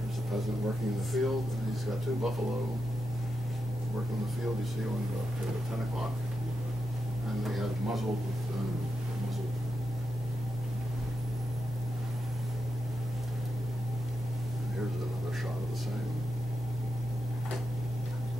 There's a peasant working in the field, and he's got two buffalo working in the field, you see on about uh, ten o'clock. And they have muzzled with, um, muzzled. And Here's another shot of the same.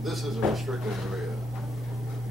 This is a restricted area.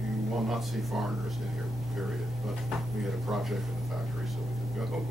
You will not see foreigners in here, period, but we had a project in the factory, so we could go.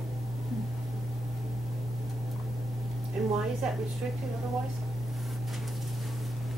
And why is that restricted otherwise?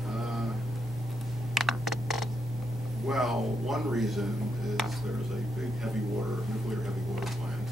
Uh, Well, one reason is there's a big heavy water, nuclear heavy water plant,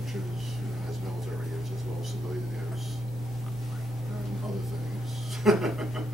which is, you know, has military use as well as civilian use, and other things.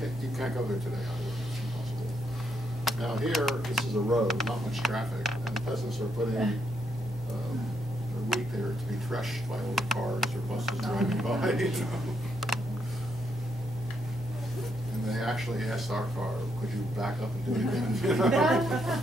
Can't- You can't go there today, either, it's impossible. Now here, this is a road, not much traffic, and peasants are putting um, their wheat there to be threshed by old cars or buses driving by, you know. And they actually asked our car, could you back up and do it again?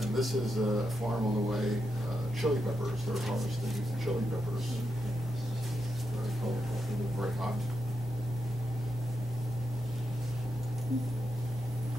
And this is a farm on the way, uh, chili peppers, they're harvesting chili peppers. Very colorful, very hot.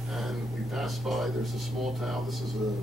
And we passed by, there's a small town, this is a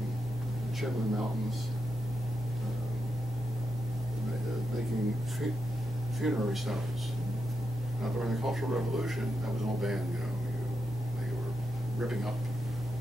Qinling Mountains, um, uh, making fu- funerary stones. Now during the Cultural Revolution, that was all banned, you know, you- they were ripping up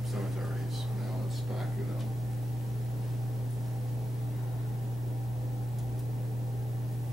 cemeteries, now it's back, you know.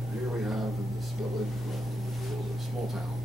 And here we have in this village, well, it's a small town,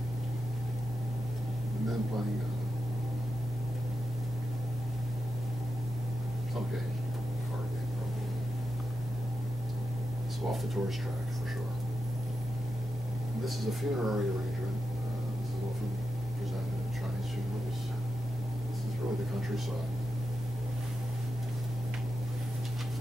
the men playing, uh, some game, card game probably. It's off the tourist track for sure. This is a funerary arrangement. Uh, This is often presented at Chinese funerals. This is really the countryside.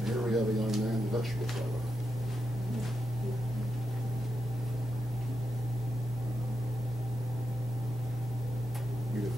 And here we have a young man, the vegetable seller. Live.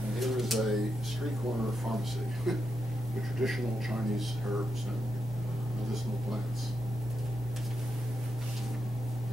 And here is a street corner pharmacy with traditional Chinese herbs and medicinal plants.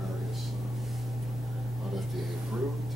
Various, uh, not FDA approved,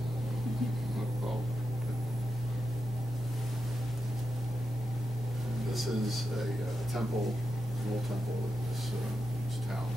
uh, well. This is a uh, temple, an old temple in this, uh, this town.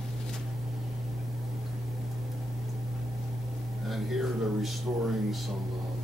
And here they're restoring some um,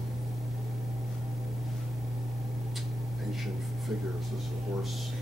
ancient figures. This is a horse.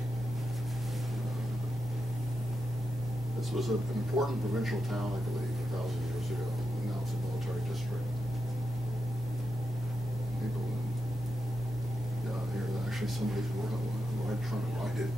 Uh, This was an important provincial town, I believe, a thousand years ago. and Now it's a military district. People, yeah, here, actually somebody's ri- ri- trying to ride it.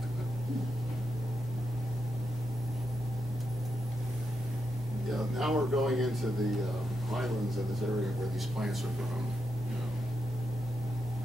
Yeah, now we're going into the um, highlands in this area where these plants are grown, you know.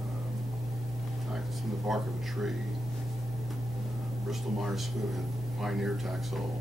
Um, Cactus the bark of a tree. Uh, Bristol Myers Squibb had pioneered Taxol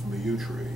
from a yew tree,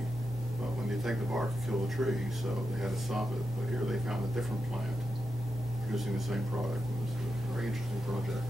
but when they take the bark to kill the tree, so they had to stop it. But here they found a different plant producing the same product. It was a very interesting project.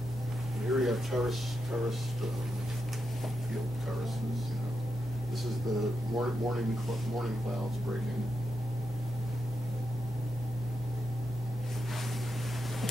And Here we have terrace, terrace, um, field terraces, you know. This is the morning, morning, cl- morning clouds breaking.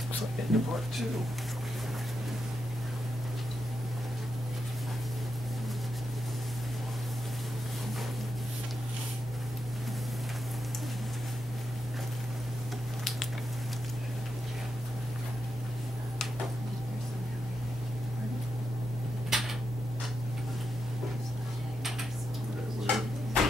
Looks like into part two.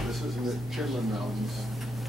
This is in the Qinling Mountains.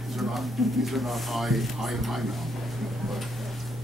These are not, these are not high, high, high mountains, but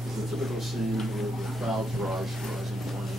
it's a typical scene where the clouds rise, rise in the morning.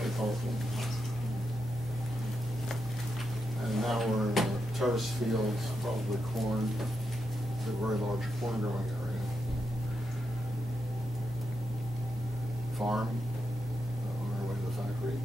Quite colorful. And now we're in a terrace field, probably corn, it's a very large corn growing area. Farm, uh, on our way to the factory.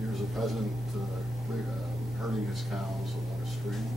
Here's a peasant uh, herding his cows along a stream.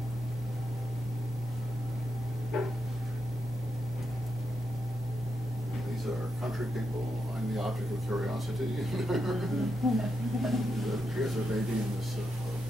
These are country people. I'm the object of curiosity. Here's a baby in this uh,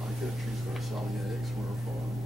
blanket. She's going to sell me eggs from her farm.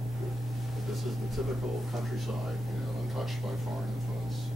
But this is the typical countryside, you know, untouched by foreign influence.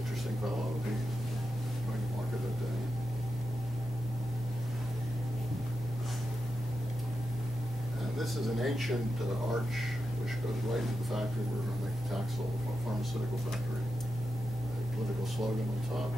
Interesting fellow. He's going to market that day. And this is an ancient uh, arch which goes right into the factory. We're going to make the Taxol Pharmaceutical Factory. A political slogan on top.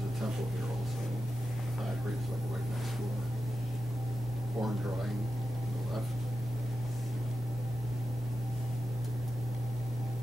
There's a temple here also. The factory is like right next door. Corn drying on the left.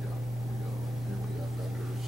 Yeah, here we go. Here we have vendors.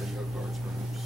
Bingo cards perhaps.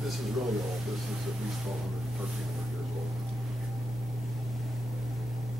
This is really old, this is at least twelve hundred, thirteen hundred years old.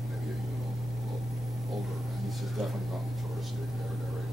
Maybe even little older, and this is definitely not touristic area.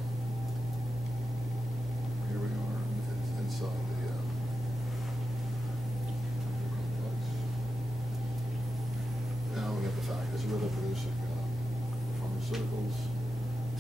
Here we are, it's inside the, uh, complex. Now we have the fact, where they're producing, uh, pharmaceuticals,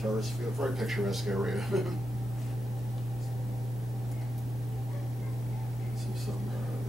terrace field, very picturesque area. Some, some uh,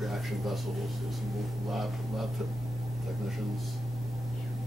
vessels, some lab, lab te- technicians.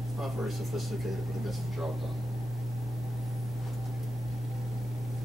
It's not very sophisticated, but it gets the job done.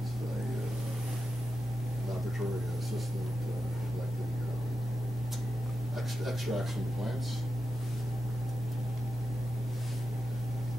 Is a uh, laboratory assistant uh, collecting um, ex- extracts from the plants.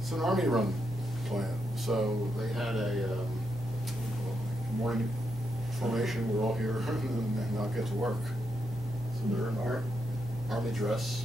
It's an army-run plant, so they had a um, morning formation, we're all here, and not get to work. So they're in ar- army dress,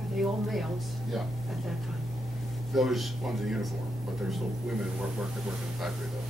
Are they all males yeah. at that time? Those ones in uniform, but there's still women who work, work, work in the factory though.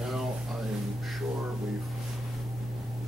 Yeah. Now, I am sure we've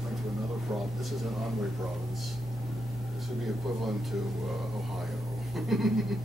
went to another province, this is an Anhui province. This would be equivalent to uh, Ohio.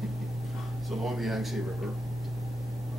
So along the Yangtze River.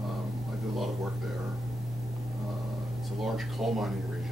Um, I did a lot of work there. Uh, It's a large coal mining region,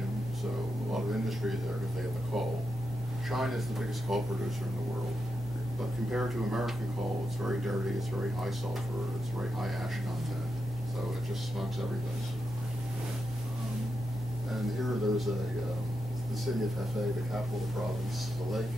so a lot of industry is there because they have the coal. China is the biggest coal producer in the world, but compared to American coal, it's very dirty, it's very high sulfur, it's very high ash content, so it just smokes everything. Um, And here there's a, um, the city of Hefei, the capital of the province, the lake,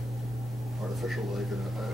artificial lake and a,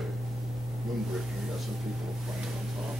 moon bridge, and we got some people playing on top.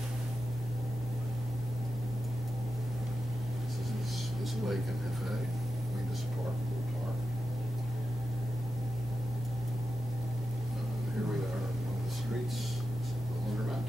This is this lake in Hefei, I mean, this park, little park. Uh, here we are on the streets, This is the laundromat.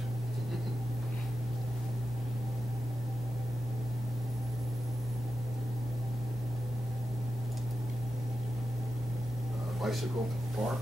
Uh, Bicycle park,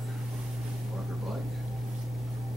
park Parker bike,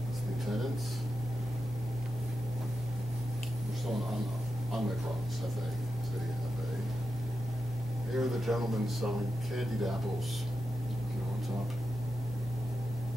that's the attendants. We're still on, Anhui province, FA, city FA. Here are the gentlemen selling candied apples, you know, on top.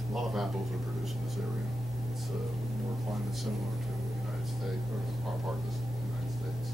A lot of apples are produced in this area. It's, uh, more climate similar to the United States, or our part of the United States.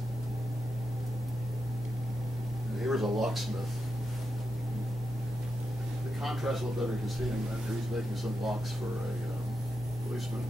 And Here is a locksmith. Contrast a little better, you can see him, uh, he's making some locks for a um, policeman.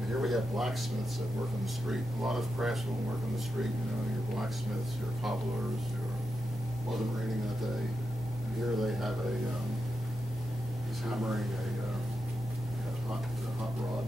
And here we have blacksmiths that work on the street. A lot of craftsmen work on the street, you know, your blacksmiths, your cobblers, your, wasn't raining that day. And here they have a, um, he's hammering a, uh, a hot, a hot rod.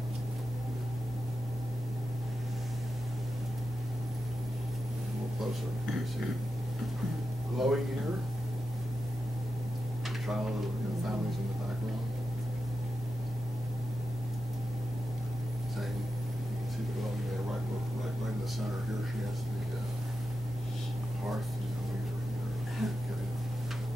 A little closer, glowing here. Child, know, families in the background. Same, you can see the glowing there, right, right, right in the center here, she has the, uh, hearth, you know, where you're, you're getting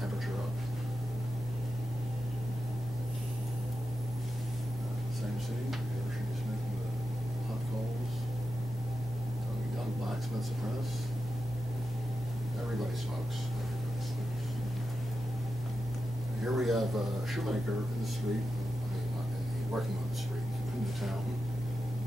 temperature up. Uh, Same scene, here she's making the hot coals. Young blacksmith's apprentice. Everybody smokes, everybody. And Here we have a shoemaker in the street, I mean, not in, the- working on the street, in the town.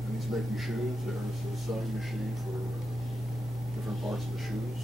And he's making shoes, there's a sewing machine for uh, different parts of the shoes.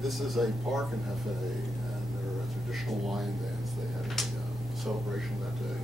This is a park in Hefei, and there are a traditional lion dance. They had a uh, celebration that day.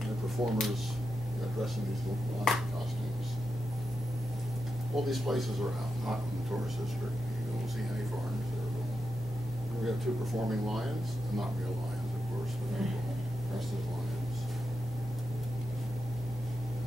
And the performers in these little lion. All these places are out, not in the tourist district. You don't see any foreigners there at all. And we have two performing lions, and not real lions, of course, but they're dressed as lions.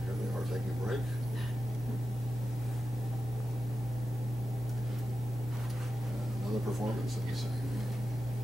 Here they are taking a break. And Another performance in the same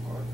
park.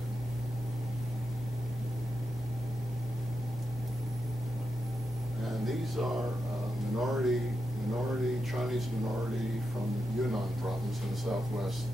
And these are uh, minority, minority, Chinese minority from Yunnan province in the southwest.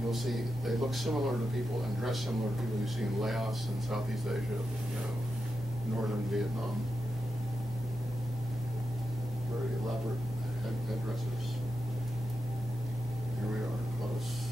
You'll see, they look similar to people and dress similar to people you see in Laos and Southeast Asia, you know, northern Vietnam. Very elaborate head headdresses. Here we are, close.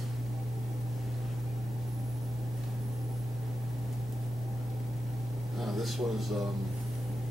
Uh, this was, um,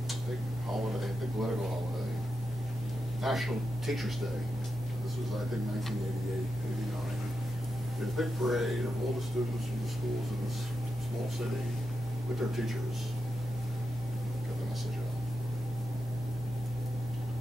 a big holiday, a big political holiday, National Teachers' Day. This was, I think, 1988, 89. We had a big parade of all the students from the schools in this small city with their teachers. Get the message out.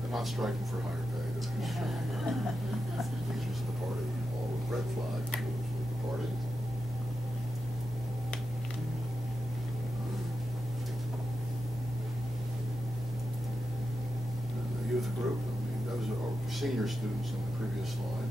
They're not striking for higher pay, they're just striking for allegiance to the party, all with red flags, with the party. The youth group, I mean, those are senior students in the previous slide.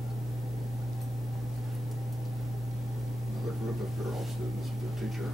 Another group of girl students with their teacher,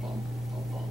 pom, pom pom.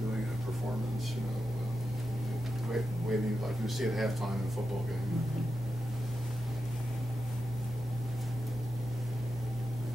Doing a performance, you know, wait, waiting, like you see at halftime in a football game.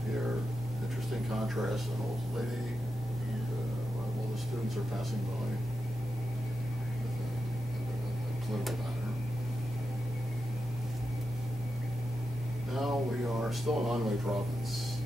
Here, interesting contrast, an old lady, and, uh, while the students are passing by with a, a- a political banner. Now, we are still in Anhui province.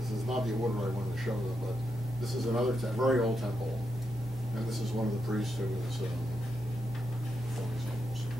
This is not the order I wanted to show them, but this is another very old temple. And this is one of the priests who is, um,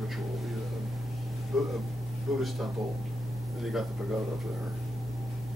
ritual, uh, Bu- a Buddhist temple, and you got the pagoda up there.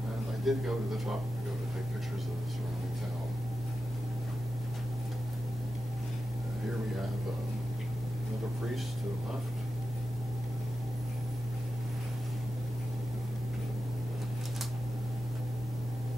And I did go to the top of the pagoda to take pictures of the surrounding town. And here we have, um, another priest to the left.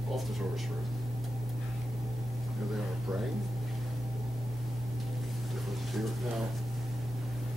Off the tourist route. Here they are praying. Now,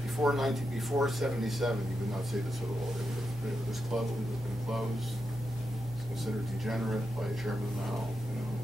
before nineteen, before seventy-seven, you would not see this at all. Would have, this club would have been closed. It's considered degenerate by a Chairman Mao, you know.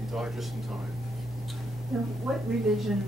He died just in time. Now, what religion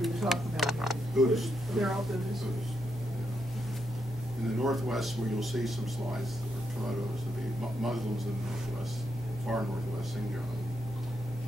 we talking about? Buddhist. They're all Buddhist? Buddhist, yeah. In the northwest, where you'll see some slides, there are photos of the Mu- Muslims in the northwest, far northwest, Xinjiang.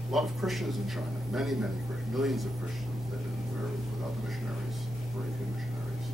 A lot of Christians in China, many, many, Chris- millions of Christians that didn't, where without the missionaries, very few missionaries.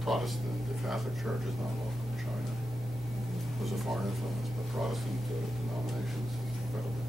Protestant, the Catholic Church is not welcome in China. It was a foreign influence, but Protestant uh, denominations. incredible.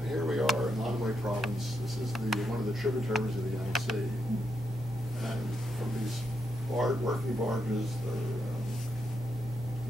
And here we are in Anhui province, this is the, one of the tributaries of the Yangtze. And from these bar, working barges, they're um,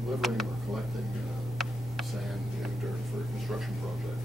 delivering or collecting uh, sand and dirt for a construction project.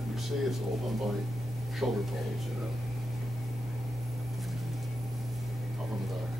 And you see it's all done by shoulder poles, you know. Up on the back.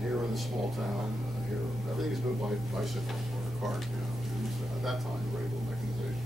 Here in the small town, uh, here, everything is moved by bicycle or a cart, you know, at that time, radial mechanization.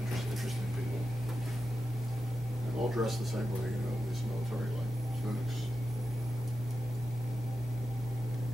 Interesting, interesting people. The same way, you know, these military like tunics.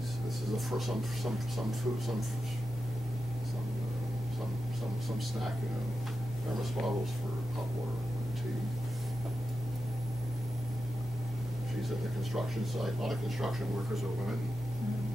This- This is a, for some, some, some food, some, some, uh, some, some, some snack, you know, thermos bottles for hot water and tea. She's at the construction site, a lot of construction workers are women.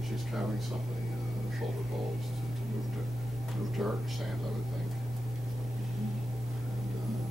She's carrying something, uh, shoulder poles to, to move dirt, move dirt, sand, I would think. And, uh,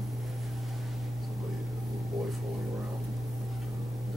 somebody, a little around.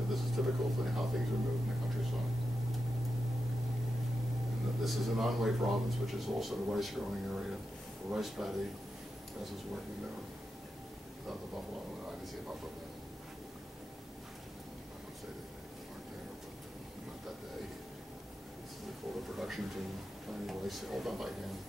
This is typical thing, how things are moved in the countryside. And this is in Anhui province, which is also the rice growing area, the rice paddy, as is working there. Without the buffalo, I didn't see a buffalo then. I don't say they weren't there, but uh, not that day. This is a full production team, planting rice, all done by hand.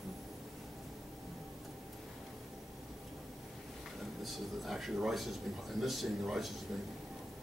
And this is, the- actually, the rice is being, in this scene, the rice is being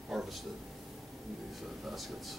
harvested in these uh, baskets.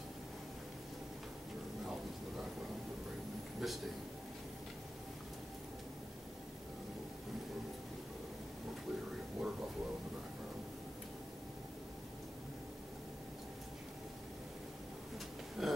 There are mountains in the background, they're very misty. Water buffalo in the background.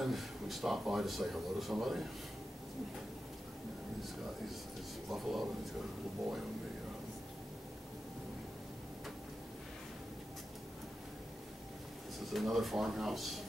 And we stop by to say hello to somebody. And he's got, he's, he's buffalo and he's got a little boy on the, um, Is another farmhouse.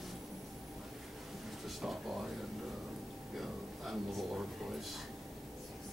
Just stop by and, uh, you know, animals all over the place.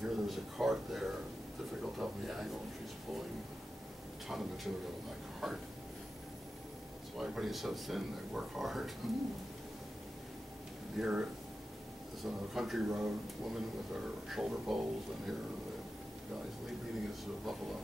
Here, there's a cart there, difficult to help the angle, she's pulling a ton of material in that cart. That's why everybody is so thin, they work hard. Here is a country road woman with her shoulder poles, and here the guy's lead leading uh, buffalo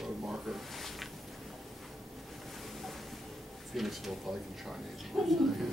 road marker. Phoenixville Pike in Chinese.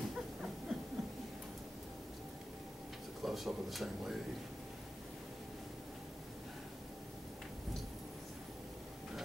It's a close-up of the same lady.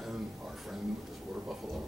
And our friend with this water buffalo.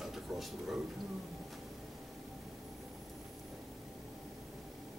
About to cross the road.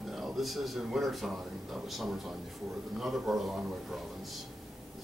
Now, this is in wintertime, that was summertime before, another part of Anhui province.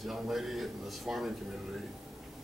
This young lady in this farming community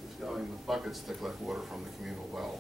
is going with buckets to collect water from the communal well.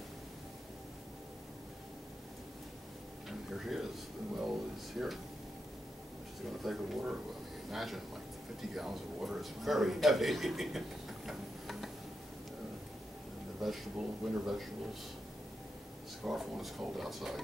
And here she is, the well is here. She's gonna take the water, well, I mean, imagine like fifty gallons of water, is very heavy. Uh, And the vegetable, winter vegetables, scarf when it's cold outside.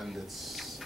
And it's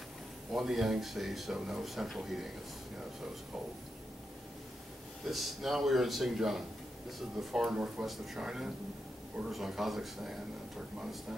on the Yangtze, so no central heating, it's, you know, so it's cold. This, now we're in Xinjiang. This is the far northwest of China, borders on Kazakhstan and Turkmenistan.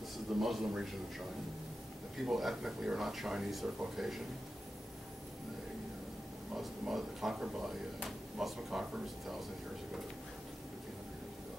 This is the Muslim region of China. The people ethnically are not Chinese, they're Caucasian. They, uh, Muslim, Mus- conquered by uh, Muslim conquerors a thousand years ago, fifteen hundred years ago.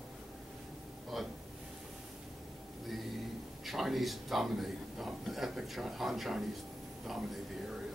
But the Chinese dominate, dom- the ethnic Chi- Han Chinese dominate the area.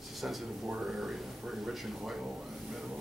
It's a sensitive border area, very rich in oil and minerals.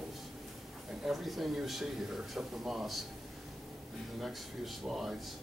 And everything you see here, except the mosque, in the next few slides,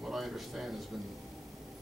what I understand has been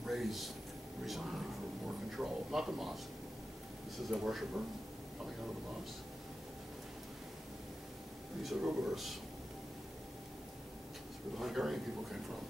razed recently for more control, not the mosque. This is a worshiper coming out of the mosque. These are Uyghurs. That's where the Hungarian people came from.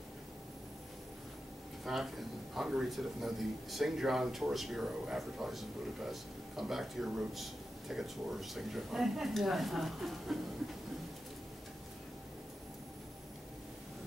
In fact, in Hungary, today, no, the St. John Tourist Bureau advertises Budapest, come back to your roots, tickets for things are And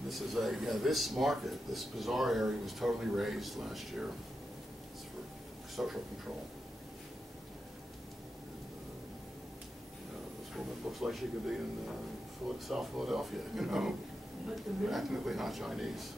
This is a, yeah, this market, this bazaar area was totally razed last year. It's for social control. And, uh, This woman looks like she could be in uh, South Philadelphia, you know, But not Chinese.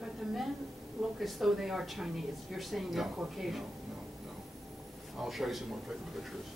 but the men look as though they are Chinese. You're saying they're No, Caucasian. no. I'll show you some more pictures.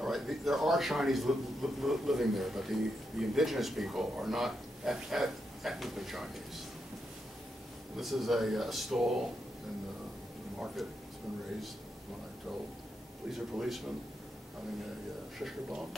All right, the- there are Chinese li- li- li- living there, but the, the indigenous people are not eth- eth- ethnically Chinese. This is a uh, stall in the the market, it's been razed, when I told. These are policemen having a uh, shish kebab.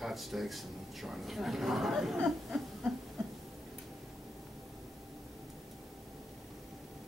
Pat's Steaks in China.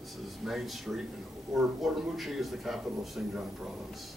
This is Main Street, and Or- Urumqi is the capital of Xinjiang province.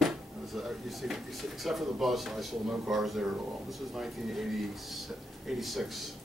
And You see, you see- except for the bus, I saw no cars there at all. This is nineteen eighty-six.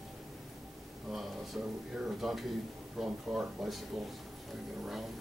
Uh, So here, a donkey, drawn cart, bicycles, hanging around.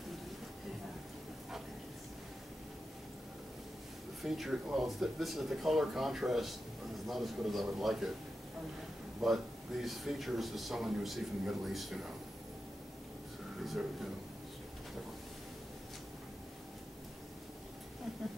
Feature, well, th- this is, the color contrast is not as good as I would like it, but these features is someone you would see from the Middle East, you know. So These are, you know.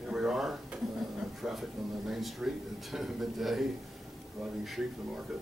Here we are, uh, traffic on the main street at midday, driving sheep to the market.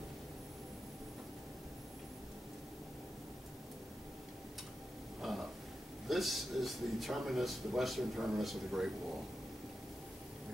Uh, This is the terminus, the western terminus of the Great Wall.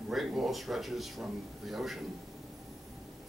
Great Wall stretches from the ocean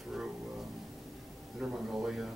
through um, Inner Mongolia,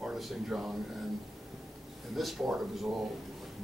part of Xinjiang, and in this part it was all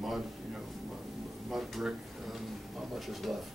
mud, you know, mud- mud brick, and not much is left.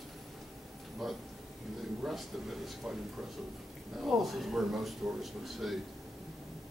But the rest of it is quite impressive. Now, this is where most tourists would see.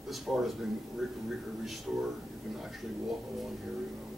This part has been re- re- restored, you can actually walk along here, you know.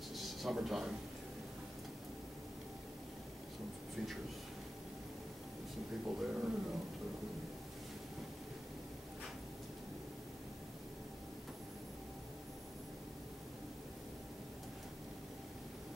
This is summertime. Some features, some people there about, uh,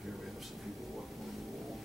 Here we have some people walking on the wall.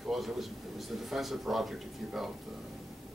Because it was, it was the defensive project to keep out uh,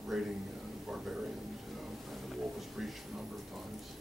raiding uh, barbarians, you know, and the wall was breached a number of times.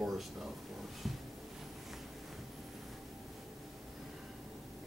Tourists now, of course.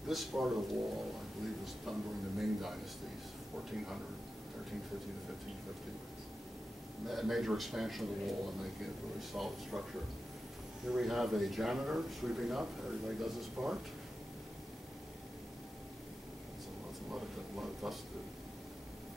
This part of the wall, I believe, was done during the Ming dynasties, 1400, 1350 to 1550. A major expansion of the wall and making it a really solid structure. Here we have a janitor sweeping up, everybody does his part. That's a that's a lot of, a lot of dust, to-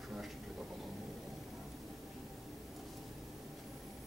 trash to pick up along the wall.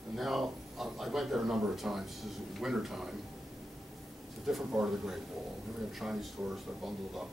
And now, I- I went there a number of times, this is winter time. It's a different part of the Great Wall. Here we have Chinese tourists that are bundled up.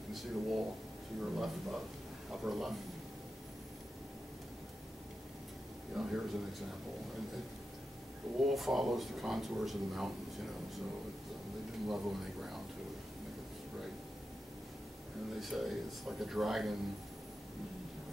You can see the wall to your left, about upper left. You know, here's an example. And it, the wall follows the contours of the mountains, you know, so it, um, they didn't level any ground to it, make it straight. And they say it's like a dragon,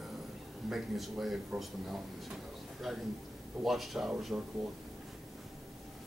uh, making its way across the mountains, you know. Dragon, the watchtowers are called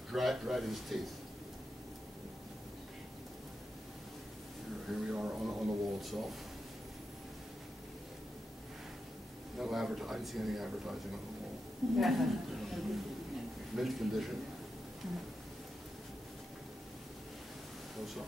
dra- dragon's teeth. Here- Here we are on, on the wall itself. No advertising. I didn't see any advertising on the wall. Mm-hmm. Mint condition. Close up.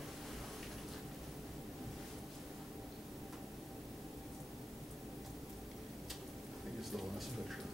I think it's the last picture.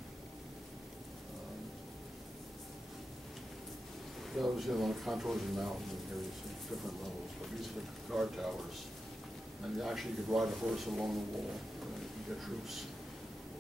Those, you know, contours of mountains, and you see different levels, but these are the guard towers. And actually, you actually could ride a horse along the wall, and you get troops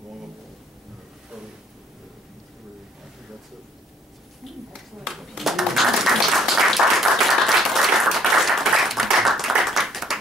along the wall. I think that's it.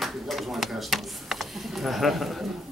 Okay, That was my past life.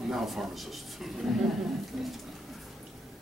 I'm now a pharmacist.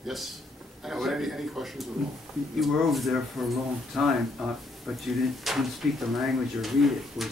Yes? Anyway, any, any questions at all? You- were over there for a long time, uh, but you didn't, couldn't speak the language or read it. Was,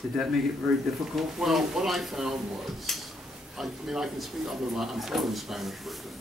did that make it very difficult? Well, what I found was, I, I mean, I can speak other, I'm fluent in Spanish, for example.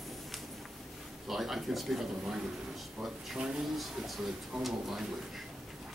So I, I can speak other languages, but Chinese, it's a tonal language.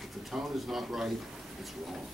If the tone is not right, it's wrong.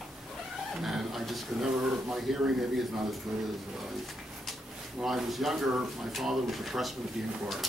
And I just could never, my hearing maybe is not as good as, uh, when I was younger, my father was a pressman at the Inquirer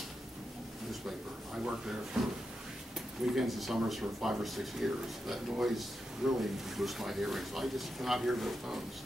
newspaper. I worked there for weekends and summers for five or six years. That noise really reduced my hearing, so I just cannot hear those tones.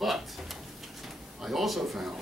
But I also found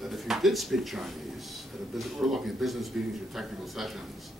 that if you did speak Chinese, at a business, we're looking at business meetings or technical sessions,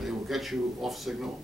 they will get you off signal.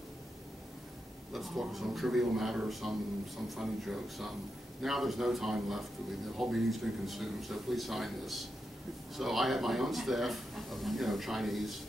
Let's talk some trivial matter, some, some funny joke, some, now there's no time left. The whole meeting's been consumed, so please sign this. So I had my own staff of, you know, Chinese,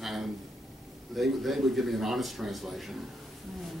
and they, they would give me an honest translation.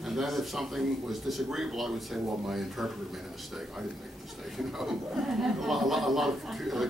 And then if something was disagreeable, I would say, well, my interpreter made a mistake, I didn't make a mistake, you know? A lot, a lot, of uh,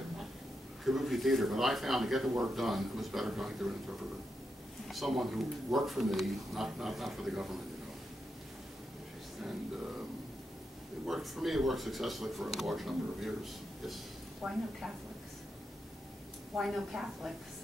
kabuki theater, but I found to get the work done, it was better going through an interpreter. Someone who worked for me, not, not, not for the government, you know? And, um, it worked, for me, it worked successfully for a large number of years, yes. Why no Catholics? Why no Catholics?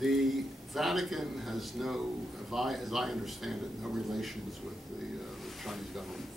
The Vatican has no, if I, as I understand it, no relations with the, uh, the Chinese government.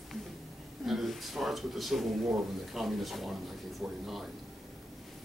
And it starts with the Civil War when the communists won in nineteen forty-nine.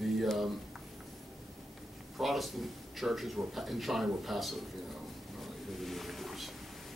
The, um, Protestant churches were, in China were passive, you know, uh, you know, the leaders.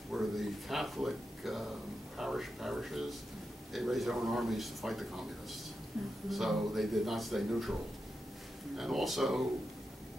Where the Catholic, um, parish, parishes, they raised their own armies to fight the communists. So they did not stay neutral. And also,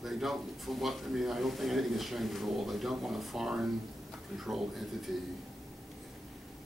they don't, from what, I mean, I don't think anything has changed at all, they don't want a foreign-controlled entity.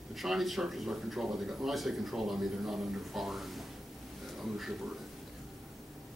The Chinese churches are controlled by the, gov- when I say controlled, I mean they're not under foreign uh, ownership or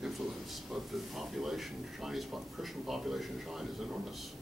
influence, but the population, Chinese po- Christian population in China is enormous.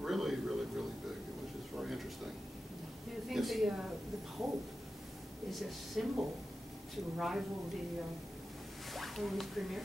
Really, really, really big, which is very interesting. Do you think Yes. the, uh, the Pope is a symbol to rival the, uh, Chinese premier?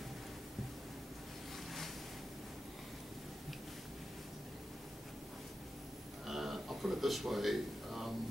Uh, I'll put it this way, um,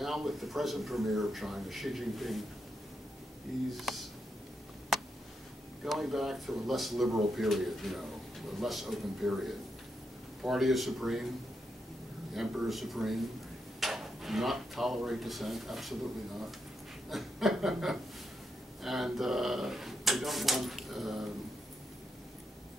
now with the present premier of China, Xi Jinping, he's going back to a less liberal period, you know, a less open period. Party is supreme, the emperor is supreme, not tolerate dissent, absolutely not. And, uh, they don't want, um,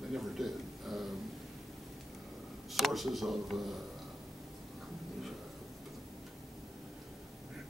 they never did, um, sources of, uh,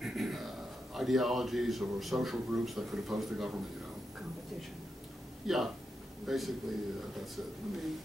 uh, ideologies or social groups that could oppose the government, you know. Competition. Yeah, basically, uh, that's it. I mean,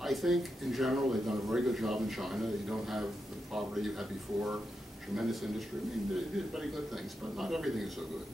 I think in general, they've done a very good job in China. You don't have the poverty you had before, tremendous industry. I mean, they did many good things, but not everything is so good.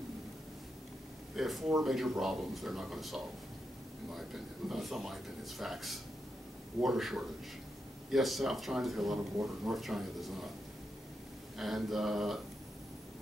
They have four major problems they're not gonna solve, in my opinion. It's not my opinion, it's facts. Water shortage. Yes, South China's got a lot of water, North China does not. And, uh,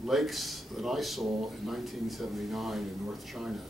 lakes that I saw in nineteen seventy-nine in North China,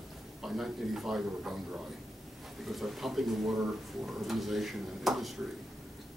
by nineteen eighty-five, they were bone dry. Because they're pumping the water for urbanization and industry.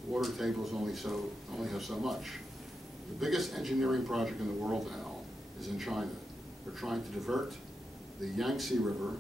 Water tables only so, only have so much. The biggest engineering project in the world now is in China. They're trying to divert the Yangtze River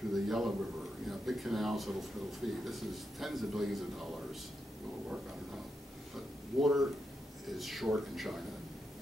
to the Yellow River, you know, big canals that'll, that'll feed. This is tens of billions of dollars. Will it work? I don't know. But water is short in China.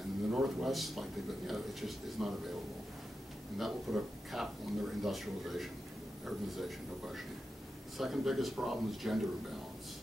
And in the Northwest, like they, you know, it just is not available. And that will put a cap on their industrialization, urbanization, no question. Second biggest problem is gender imbalance.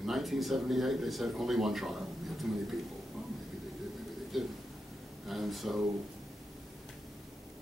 In nineteen seventy-eight, they said only one child, you have too many people. Well, maybe they did, maybe they didn't. And so,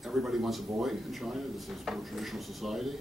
everybody wants a boy in China, this is more traditional society.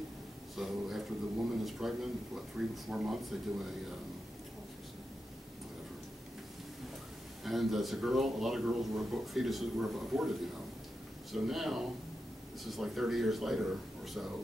So after the woman is pregnant, what, three to four months, they do a, um, whatever. And as a girl, a lot of girls were, fetuses were aborted, you know. So now, this is like thirty years later or so,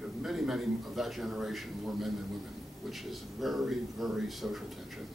you have many, many of that generation, more men than women, which is very, very social tension.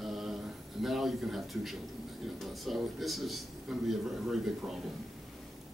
Uh, and now you can have two children, you know, so this is gonna be a very, very big problem.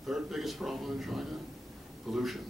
Third biggest problem in China, pollution.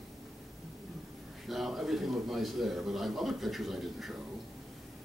Now, everything looked nice there, but I have other pictures I didn't show,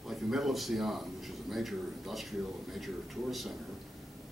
like the middle of Xi'an, which is a major industrial, a major tourist center.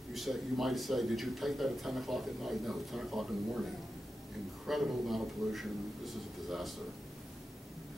You say, you might say, did you take that at ten o'clock at night? No, ten o'clock in the morning. Incredible amount of pollution, this is a disaster.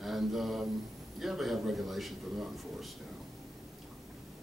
And, um, Yeah, they have regulations, but they're not enforced, you know.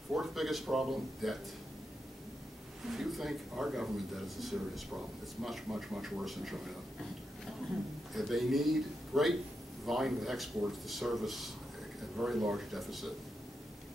Fourth biggest problem, debt. If you think our government debt is a serious problem, it's much, much, much worse in China. Uh, They need great volume of exports to service a very large deficit.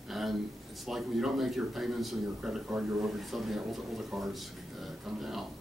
And it's like when you don't make your payments on your credit card, you're over, suddenly all the, all the cards uh, come down.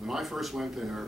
When I first went there,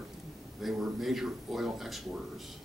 they were major oil exporters.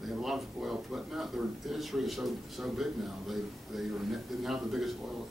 They have a lot of oil, but now their industry is so, so big now, they, they are now the biggest oil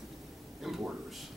importers.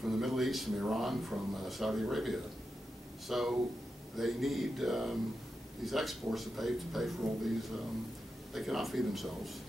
From the Middle East, from Iran, from uh, Saudi Arabia. So they need, um, these exports to pay, to pay for all these, um, they cannot feed themselves.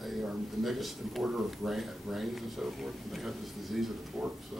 They are the biggest importer of grain, grains and so forth, and they have this disease of the pork, so,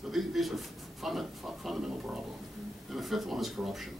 so these, these are funda- fu- fundamental problems. And the fifth one is corruption.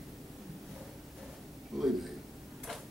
Believe me,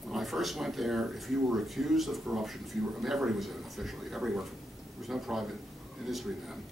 when I first went there, if you were accused of corruption, if you were, I mean, everybody was in officially, worked, there was no private industry then,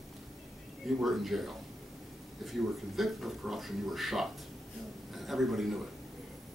you were in jail. If you were convicted of corruption, you were shot, and everybody knew it.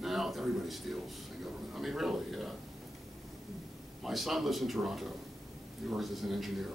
Now, everybody steals in government, I mean, really, yeah. My son lives in Toronto, works as an engineer.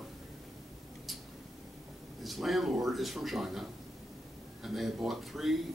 His landlord is from China, and they had bought three,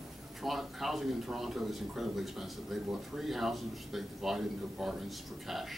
housing in Toronto is incredibly expensive. They bought three houses, they divided into apartments for cash.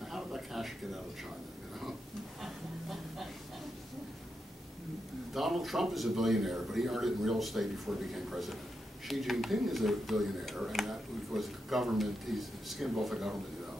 Now, how did that cash get out of China, you know? Donald Trump is a billionaire, but he earned it in real estate before he became president. Xi Jinping is a billionaire, and that because government, he's skimmed off the government, you know.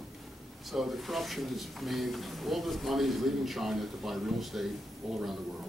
So the corruption is, I mean, all this money is leaving China to buy real estate all around the world.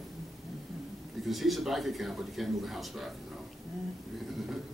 Because he's a bank account, but you can't move a house back, you know?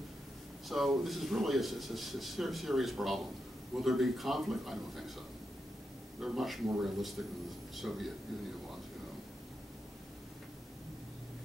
So this is really, a- it's a, it's a serious problem. Will there be conflict? I don't think so. They're much more realistic than the Soviet Union was?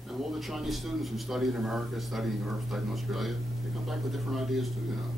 And all the Chinese students who study in America, study in Europe, study in Australia, they come back with different ideas too, you know?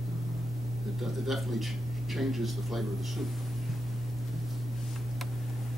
It it definitely ch- changes the flavor of the soup.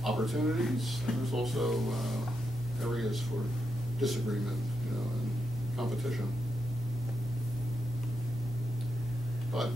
Opportunities, and there's also uh, areas for disagreement, you know, and competition. But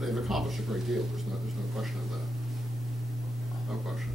they've accomplished a great deal, there's no, there's no question of that. No question.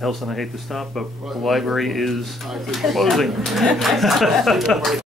Nelson, I hate to stop, but the library is closing.